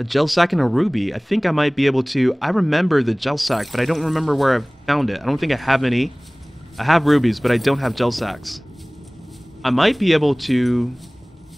A gel sack and a ruby. I think I might be able to... I remember the gel sack, but I don't remember where I found it. I don't think I have any. I have rubies, but I don't have gel sacks. I might be able to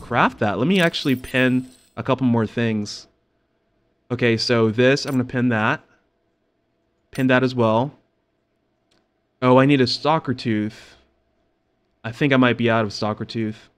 craft that. Let me actually pin a couple more things. Okay, so this, I'm going to pin that. Pin that as well. Oh, I need a stalker tooth. I think I might be out of stalker tooth.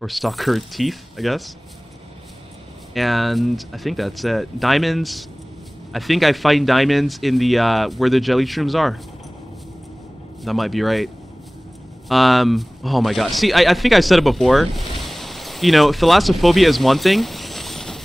Or stalker teeth, I guess. And I think that's it. Diamonds. I think I find diamonds in the, uh, where the jelly shrooms are. That might be right. Um, oh my god. See, I, I think I said it before. You know, thalassophobia is one thing.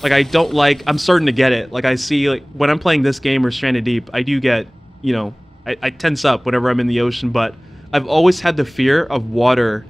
Like, I don't like, I'm starting to get it. Like, I see, like, when I'm playing this game or Stranded Deep, I do get, you know, I, I tense up whenever I'm in the ocean, but I've always had the fear of water,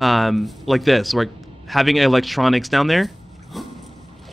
um, like this, like having electronics down there.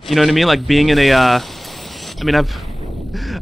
You know what I mean? Like being in a, uh, I mean, I've,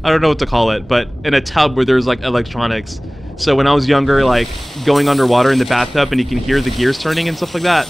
I don't know what to call it, but in a tub where there's like electronics. So when I was younger, like going underwater in the bathtub and you can hear the gears turning and stuff like that,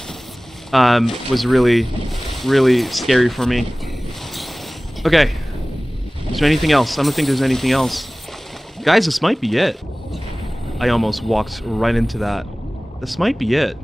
um, was really, really scary for me. Okay. Is there anything else? I don't think there's anything else. Guys, this might be it. I almost walked right into that. This might be it.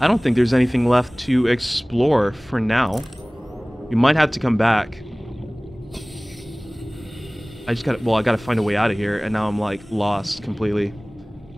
I don't think there's anything left to explore for now. We might have to come back. I just gotta, well, I gotta find a way out of here, and now I'm, like, lost completely.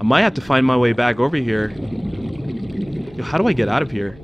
I might have to find my way back over here. Yo, how do I get out of here?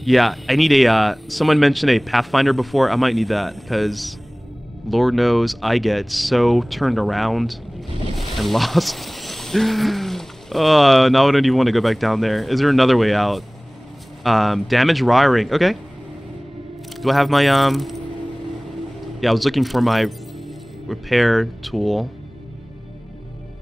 Yeah, I need a, uh, someone mentioned a Pathfinder before. I might need that, because Lord knows I get so turned around and lost. uh, now I don't even want to go back down there. Is there another way out? Um, damage wiring. Okay. Do I have my, um... Yeah, I was looking for my repair tool.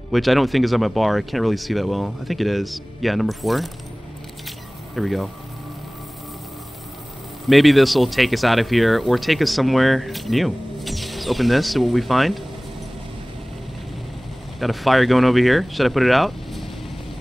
Which I don't think is on my bar. I can't really see that well. I think it is. Yeah, number four. There we go. Maybe this will take us out of here or take us somewhere new. Let's open this, see what we find. Got a fire going over here. Should I put it out?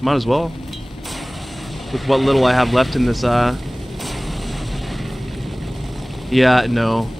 Might as well. With what little I have left in this, uh... Yeah, no.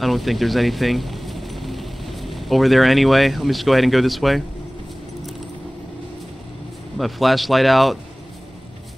I don't think there's anything over there anyway. Let me just go ahead and go this way. My flashlight out.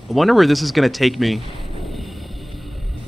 I wonder where this is going to take me.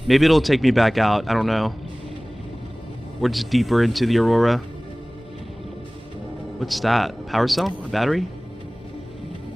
Maybe it'll take me back out. I don't know. We're just deeper into the Aurora. What's that? Power cell? A battery?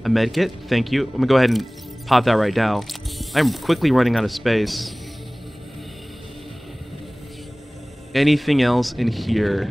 A medkit? Thank you. I'm going to go ahead and pop that right now. I'm quickly running out of space. Anything else in here?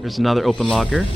There's another open locker.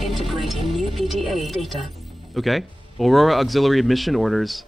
Integrating new PDA data. Okay. Aurora Auxiliary Mission Orders.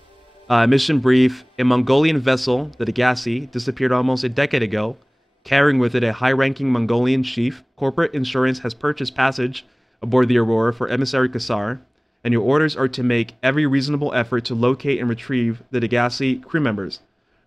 Uh, mission brief. A Mongolian vessel, the Degasi, disappeared almost a decade ago. Carrying with it a high ranking Mongolian chief, corporate insurance has purchased passage aboard the Aurora for emissary Kassar, and your orders are to make every reasonable effort to locate and retrieve the Degasi crew members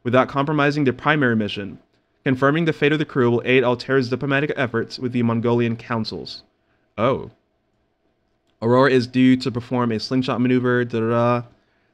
without compromising their primary mission. Confirming the fate of the crew will aid Alterra's diplomatic efforts with the Mongolian councils. Oh. Aurora is due to perform a slingshot maneuver. Da, da.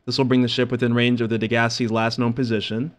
This will bring the ship within range of the Degasi's last known position.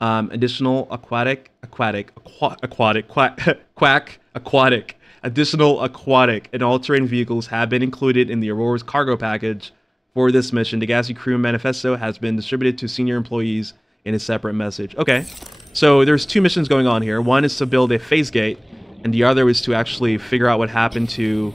Um, additional aquatic, aquatic, aqua, aquatic, quack, quack, aquatic. Additional aquatic and all-terrain vehicles have been included in the Aurora's cargo package for this mission. Degasi crew manifesto has been distributed to senior employees in a separate message. Okay, so there's two missions going on here. One is to build a phase gate, and the other is to actually figure out what happened to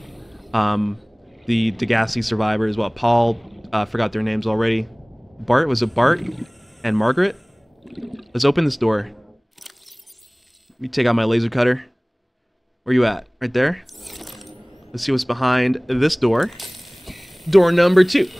um, the Degasi survivors. Well, Paul, uh, forgot their names already. Bart, was it Bart and Margaret? Let's open this door. Let me take out my laser cutter. Where you at? Right there? Let's see what's behind this door. Door number two.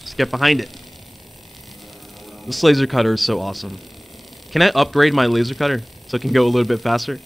Let's get behind it. This laser cutter is so awesome. Can I upgrade my laser cutter so it can go a little bit faster?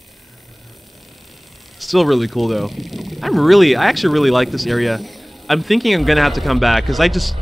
Still really cool though. I'm really, I actually really like this area. I'm thinking I'm gonna have to come back because I just...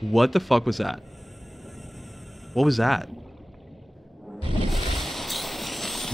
What the fuck was that? What was that?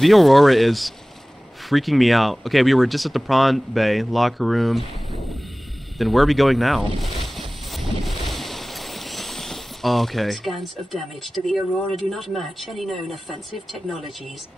The Aurora is freaking me out. Okay, we were just at the prawn bay, locker room. Then where are we going now? Oh, okay. Scans of damage to the Aurora do not match any known offensive technologies.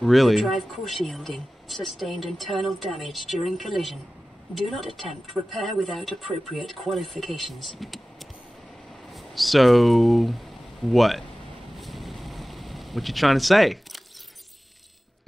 Really? Drive core shielding. Sustained internal damage during collision. Do not attempt repair without appropriate qualifications. So, what? What you trying to say?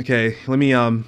Okay, let me um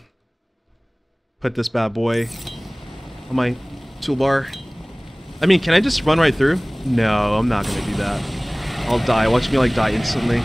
put this bad boy on my toolbar. I mean, can I just run right through? No, I'm not gonna do that. I'll die. Watch me like die instantly.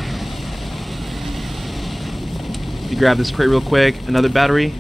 You grab this crate real quick. Another battery.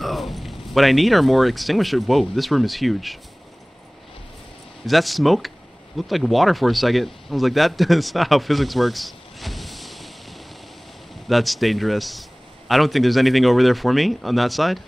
Oh. What I need are more extinguishers. Whoa, this room is huge. Is that smoke? Looked like water for a second. I was like, that that's not how physics works. That's dangerous. I don't think there's anything over there for me on that side.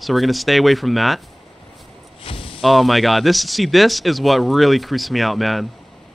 So we're gonna stay away from that. Oh my god, this see this is what really creeps me out, man.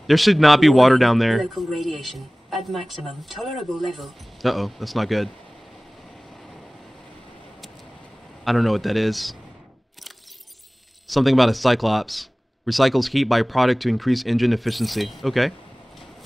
There should not be water down there. Local radiation at maximum tolerable level. Uh-oh, that's not good. I don't know what that is. Something about a Cyclops. Recycles heat by product to increase engine efficiency. Okay.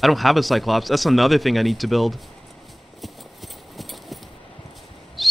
I don't have a Cyclops. That's another thing I need to build.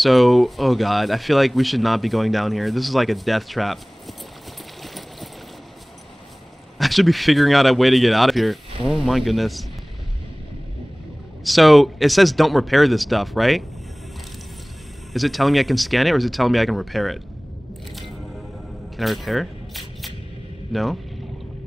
So, oh god, I feel like we should not be going down here. This is like a death trap. I should be figuring out a way to get out of here. Oh my goodness. So, it says don't repair this stuff, right? Is it telling me I can scan it, or is it telling me I can repair it? Can I repair? No?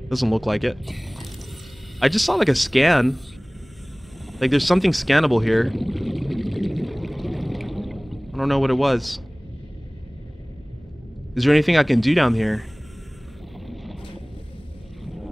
Doesn't look like it. I just saw like a scan. Like there's something scannable here. I don't know what it was. Is there anything I can do down here?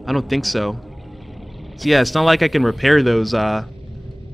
I don't think so. So yeah, it's not like I can repair those, uh,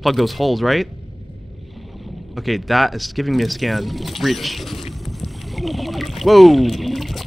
plug those holes, right? Okay, that is giving me a scan. Reach. Whoa.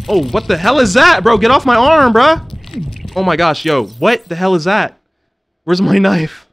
Oh, what the hell is that, bro? Get off my arm, bruh. Oh my gosh, yo, what the hell is that? Where's my knife?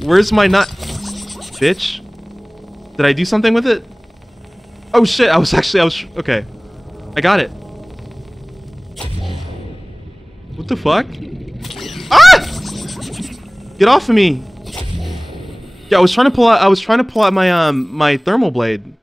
Where's my knife? Bitch. Did I do something with it? Oh shit, I was actually, I was, okay. I got it. What the fuck? Ah! Get off of me. Yeah, I was trying to pull out, I was trying to pull out my, um, my thermal blade.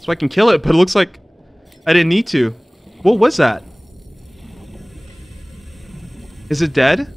So I can kill it, but it looks like I didn't need to. What was that? Is it dead?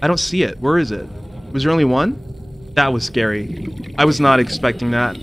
I don't see it. Where is it? Was there only one? That was scary. I was not expecting that.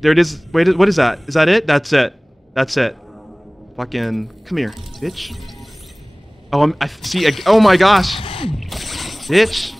There it is. Wait, what is that? Is that it? That's it. That's it. Fucking, come here, bitch. Oh, I'm, I see. A, oh my gosh, bitch.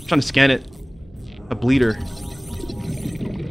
I'm trying to scan it. A bleeder.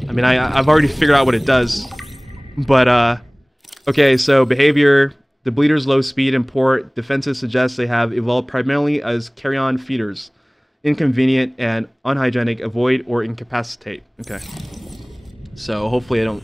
I mean, I I've already figured out what it does, but uh, okay. So behavior. The bleeder's low speed and poor defenses suggest they have evolved primarily as carrion feeders. Inconvenient and unhygienic, avoid or incapacitate. Okay. So hopefully I don't...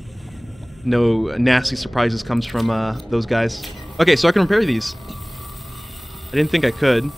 No nasty surprises comes from uh, those guys. Okay, so I can repair these. I didn't think I could.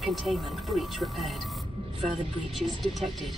Containment breach repaired. Further breaches detected.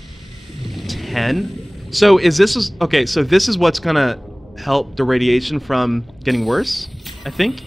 10? So is this... Okay, so this is what's gonna help the radiation from getting worse? I think.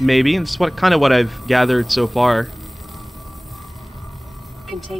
Maybe. It's what kind of what I've gathered so far.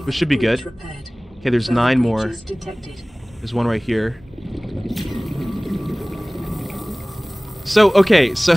Which should be good. Okay, there's nine more. There's one right here. So, okay, so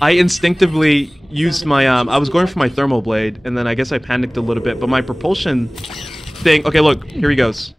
I instinctively used my, um, I was going for my thermal blade, and then I guess I panicked a little bit, but my propulsion thing, okay, look, here he goes.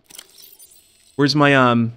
Where's my, um,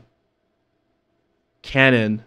cannon?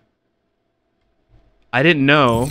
I didn't know.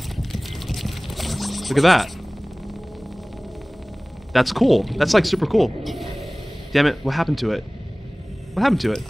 Look at that. That's cool. That's like super cool. Damn it, what happened to it? What happened to it?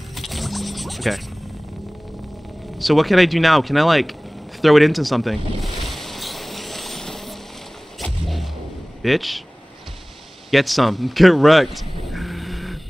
Okay. So what can I do now? Can I like throw it into something? Bitch. Get some. Get wrecked.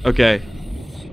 Okay.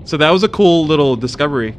So that was a cool little discovery.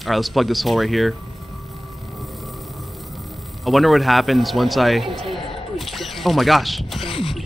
Alright, let's plug this hole right here. I wonder what happens once I... Oh my gosh.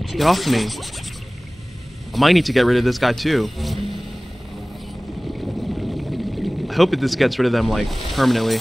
Get off of me. I might need to get rid of this guy too. I hope that this gets rid of them like permanently.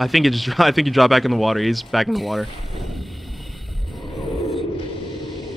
I think it just I think he dropped back in the water. He's back in the water.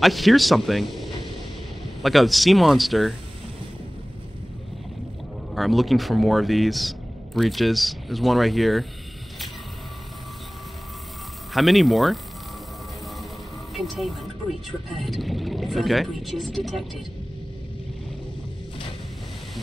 I hear something. Like a sea monster. Alright, I'm looking for more of these breaches. There's one right here. How many more? Containment breach repaired. Further Okay. breaches detected.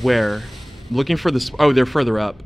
Where? I'm looking for this. Oh, they're further up.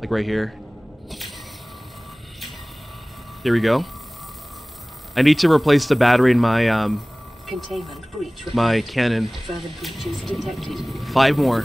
Like right here. Here we go. I need to replace the battery in my um Containment breach repaired. my cannon. Further breaches detected. Five more.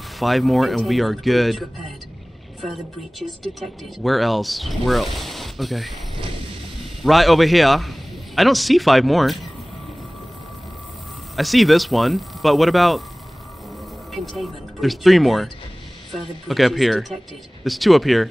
Five more and we are good. Further breaches detected. Where else? Where else? Okay. Right over here. I don't see five more. I see this one, but what about... Containment There's three more. Okay, up here. Detected. There's two up here.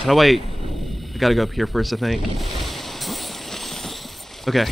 How do I... I gotta go up here first, I think. Okay.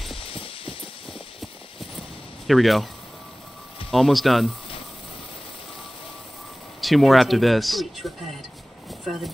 Here we go. Almost done. Two more after this. Breach repaired. Further.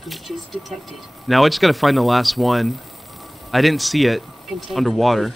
Now I just gotta find the last one. I didn't see it underwater.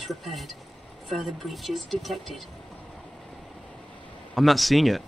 Further breaches detected. I'm not seeing it.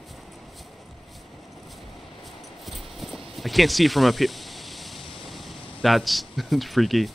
I can't see it from up here. That's freaky.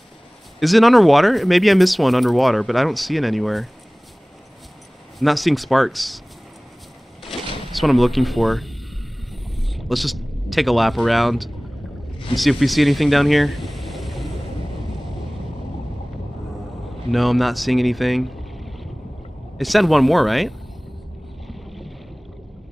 Is it underwater? Maybe I missed one underwater, but I don't see it anywhere. I'm not seeing sparks. That's what I'm looking for. Let's just take a lap around and see if we see anything down here. No, I'm not seeing anything. It said one more, right?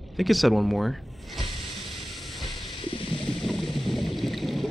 I think it said one more.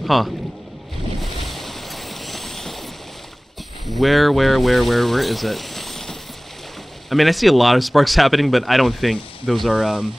Huh. Where, where, where, where, where is it? I mean, I see a lot of sparks happening, but I don't think those are um,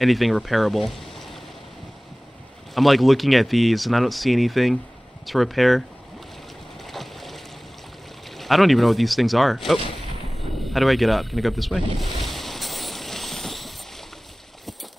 anything repairable. I'm like looking at these and I don't see anything to repair. I don't even know what these things are. Oh, how do I get up? Can I go up this way?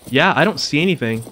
Yeah, I don't see anything.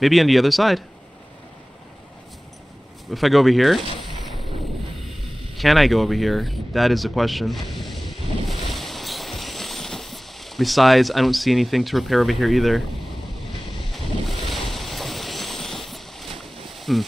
Maybe on the other side. If I go over here? Can I go over here? That is the question. Besides, I don't see anything to repair over here either. Hmm.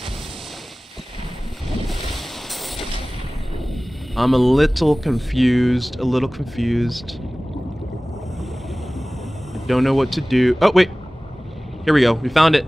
I'm a little confused. A little confused. I don't know what to do. Oh, wait. Here we go. We found it.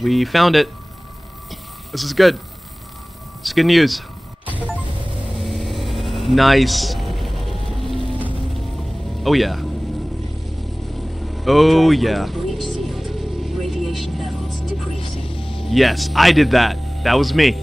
We found it. This is good. It's good news. Nice. Oh yeah. Oh yeah. Yes, I did that. That was me.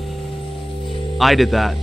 I did that.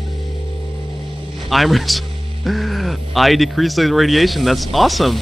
I'm. I decreased the radiation. That's awesome.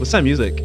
What's that music?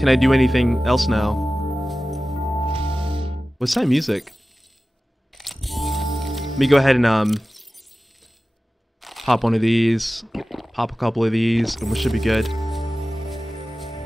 Can I do anything else now? What's that music? Let me go ahead and um pop one of these, pop a couple of these, and we should be good.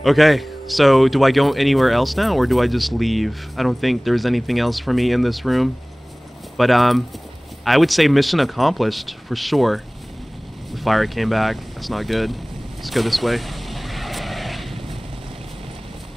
Okay, so do I go anywhere else now, or do I just leave? I don't think there's anything else for me in this room. But um, I would say mission accomplished for sure. The fire came back. That's not good. Let's go this way.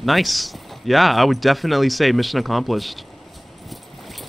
Nice. Yeah, I would definitely say mission accomplished.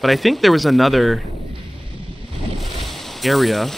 But I think there was another area.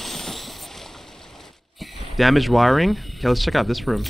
Damaged wiring? Okay, let's check out this room.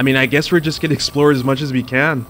I mean, I guess we're just gonna explore as much as we can.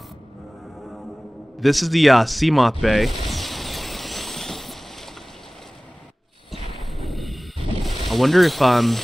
This is the uh, Seamoth Bay. I wonder if, um...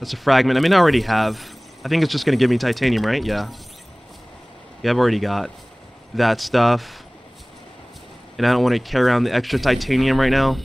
That's a fragment. I mean, I already have. I think it's just gonna give me titanium, right? Yeah. Yeah, I've already got that stuff. And I don't want to carry around the extra titanium right now.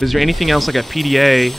Is there anything else like a PDA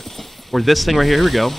or this thing right here? Here we go.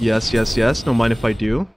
Yes, yes, yes. Don't mind if I do.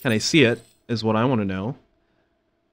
Can I see it? Is what I want to know.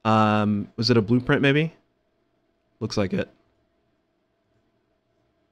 Um, was it a blueprint maybe? Looks like it.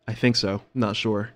I think so. Not sure.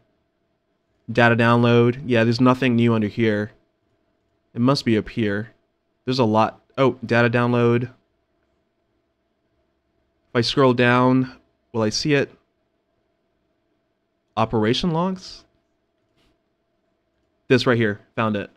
Data download. Yeah, there's nothing new under here. It must be up here. There's a lot. Oh, data download. If I scroll down, will I see it? Operation logs? This right here. Found it.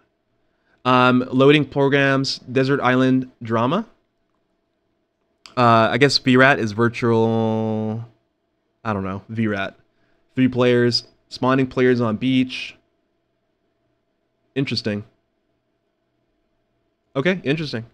Um, loading programs, Desert Island Drama. Uh, I guess VRAT is virtual. I don't know. VRAT. Three players. Spawning players on beach. Interesting. Okay, interesting.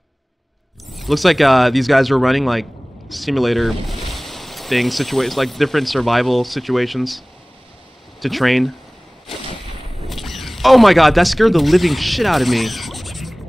Looks like uh, these guys were running like simulator things, situations, like different survival situations to train. Oh my god, that scared the living shit out of me.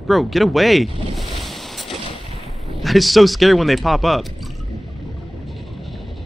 Bro, get away. That is so scary when they pop up.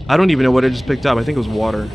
I don't even know what I just picked up. I think it was water.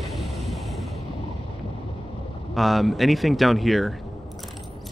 Um, anything down here?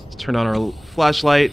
Let's turn on our flashlight.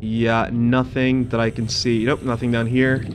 Yeah, nothing that I can see. Nope, nothing down here.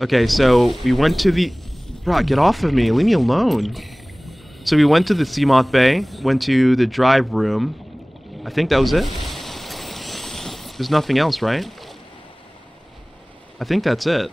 Okay, so we went to the... Bro, get off of me. Leave me alone. So we went to the Seamoth Bay, went to the drive room. I think that was it. There's nothing else, right? I think that's it.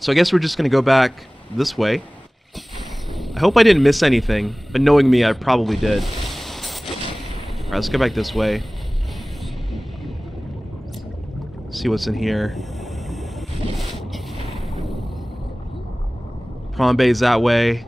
So I guess we're just going to go back this way. I hope I didn't miss anything, but knowing me, I probably did. Alright, let's go back this way. See what's in here. Prawn Bay's that way.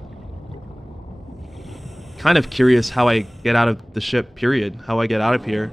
Kind of curious how I get out of the ship, period. How I get out of here.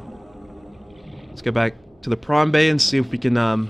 Let's go back to the Prawn Bay and see if we can um,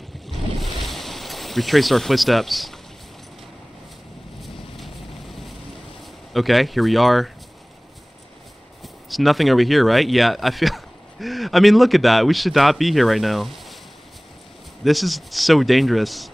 retrace our footsteps. Okay, here we are. It's nothing over here, right? Yeah, I feel... I mean, look at that. We should not be here right now. This is so dangerous.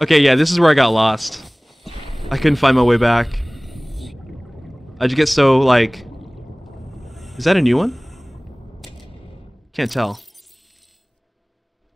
Okay, yeah, this is where I got lost. I couldn't find my way back. I just get so, like... Is that a new one? Can't tell.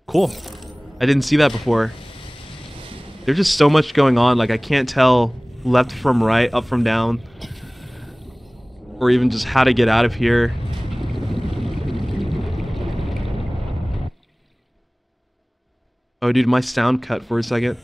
Cool. I didn't see that before. There's just so much going on, like I can't tell left from right, up from down. Or even just how to get out of here. Oh, dude, my sound cut for a second.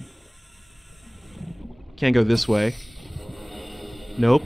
Can't go this way. Nope.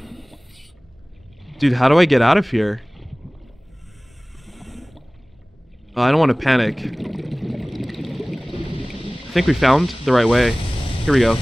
Dude, how do I get out of here? Oh, I don't want to panic. I think we found the right way. Here we go.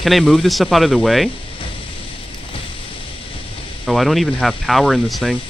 Can I move this stuff out of the way? Oh, I don't even have power in this thing.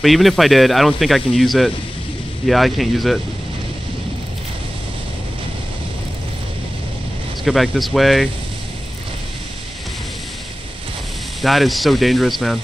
But even if I did, I don't think I can use it. Yeah, I can't use it. Let's go back this way. That is so dangerous, man.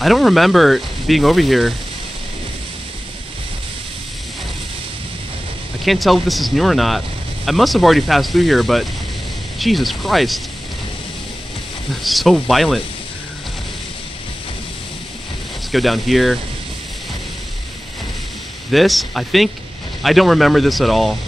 I don't remember being over here. I can't tell if this is new or not. I must have already passed through here, but Jesus Christ. so violent. Let's go down here. This, I think, I don't remember this at all.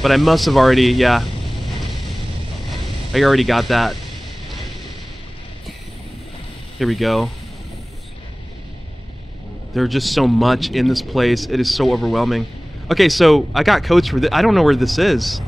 But I must have already, yeah. I already got that. Here we go. There's just so much in this place. It is so overwhelming. Okay, so I got codes for this. I don't know where this is.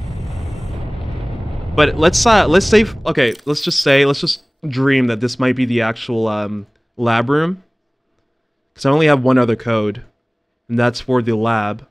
But let's uh, let's say okay, let's just say let's just dream that this might be the actual um, lab room. Because I only have one other code, and that's for the lab.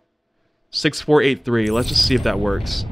6483. Let's just see if that works.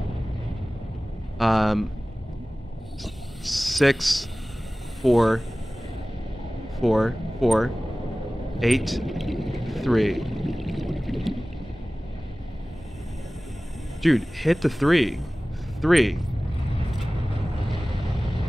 Um, six, four, four, four, eight, three. Dude, hit the three. Three.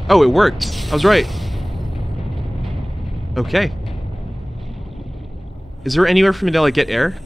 Oh, it worked. I was right. Okay. Is there anywhere for me to like get air?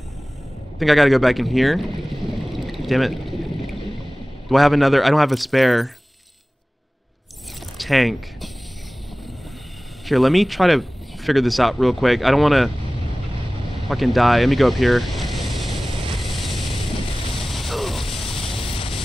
I think I gotta go back in here. Damn it. Do I have another? I don't have a spare tank. Here, let me try to figure this out real quick. I don't want to fucking die. Let me go up here.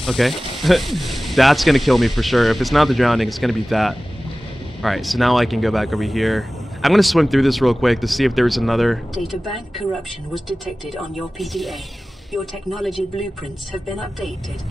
Okay. That's going to kill me for sure. If it's not the drowning, it's going to be that. Alright, so now I can go back over here. I'm going to swim through this real quick to see if there's another... Data bank corruption was detected on your PDA. Your technology blueprints have been updated.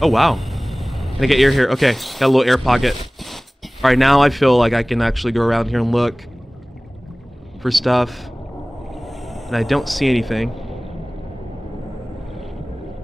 Oh, wow. Can I get air here? Okay, got a little air pocket. Alright, now I feel like I can actually go around here and look for stuff. And I don't see anything.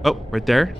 Oh, right there.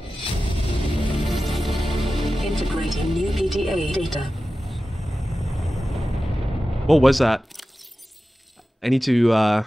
Integrating new PDA data. What was that? I need to, uh...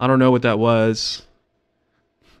I don't know what that was.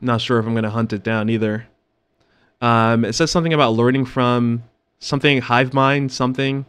Not sure if I'm going to hunt it down either. Um, it says something about learning from something, hive mind, something.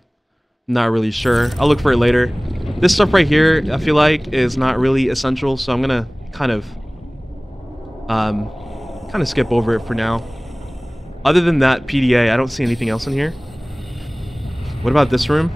Not really sure. I'll look for it later. This stuff right here, I feel like, is not really essential, so I'm gonna kind of, um, kind of skip over it for now. Other than that PDA, I don't see anything else in here. What about this room?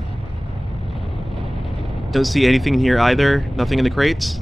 Don't see anything in here either. Nothing in the crates?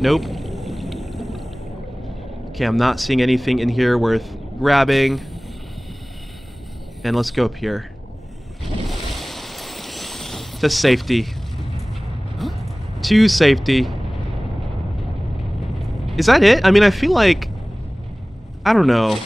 Nope. Okay, I'm not seeing anything in here worth grabbing. And let's go up here. To safety. To safety. Is that it? I mean, I feel like... I don't know.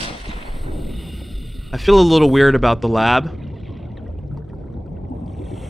I feel a little weird about the lab.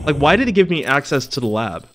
Like, why did it give me access to the lab?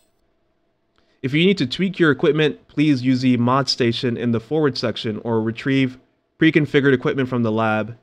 If you need to tweak your equipment, please use the mod station in the forward section or retrieve pre-configured equipment from the lab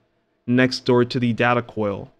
next door to the data coil.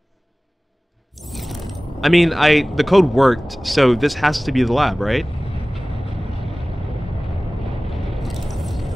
I mean, I the code worked, so this has to be the lab, right?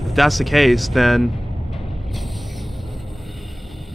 If that's the case, then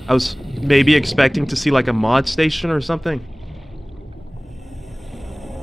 I was maybe expecting to see like a mod station or something.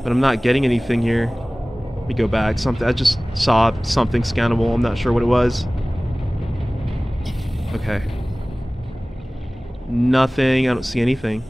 But I'm not getting anything here. Let me go back. Something I just saw something scannable. I'm not sure what it was. Okay. Nothing. I don't see anything.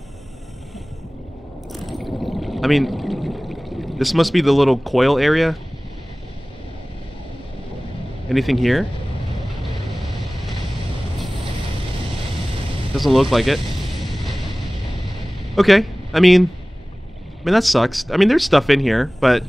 I mean, this must be the little coil area. Anything here? Doesn't look like it. Okay. I mean, I mean that sucks. I mean, there's stuff in here, but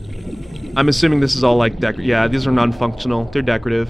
I'm assuming this is all like dec. Yeah, these are non-functional. They're decorative.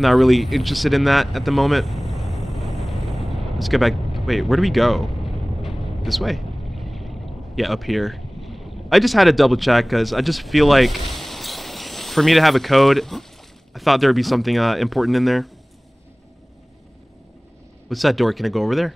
Not really interested in that at the moment. Let's go back. Wait, where do we go? This way. Yeah, up here. I just had to double check because I just feel like for me to have a code, I thought there would be something uh, important in there. What's that door? Can I go over there?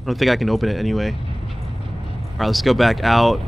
I don't think I can open it anyway. Alright, let's go back out.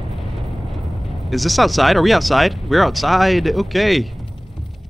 Is this outside? Are we outside? We're outside. Okay.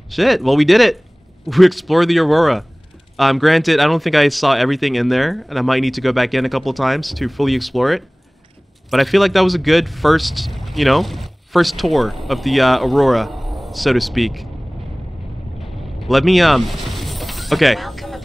Shit. Well, we did it. We explored the Aurora. Um, granted, I don't think I saw everything in there, and I might need to go back in a couple times to fully explore it. But I feel like that was a good first, you know, first tour of the uh, Aurora, so to speak. Let me, um... Okay,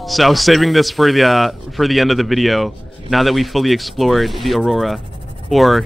so I was saving this for the, uh, for the end of the video, now that we fully explored the Aurora. Or,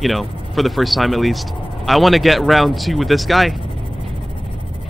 you know, for the first time at least. I want to get round two with this guy.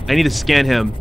I need to scan him.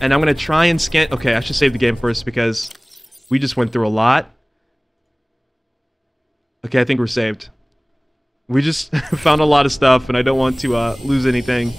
And I'm going to try and scan... Okay, I should save the game first because we just went through a lot. Okay, I think we're saved. We just found a lot of stuff and I don't want to uh, lose anything.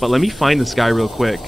But let me find this guy real quick.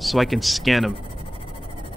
So I can scan him.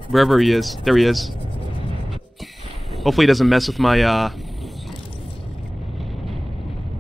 Wherever he is. There he is. Hopefully he doesn't mess with my, uh...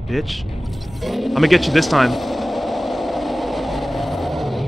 Bitch. I'm gonna get you this time.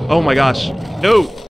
Oh my gosh. No!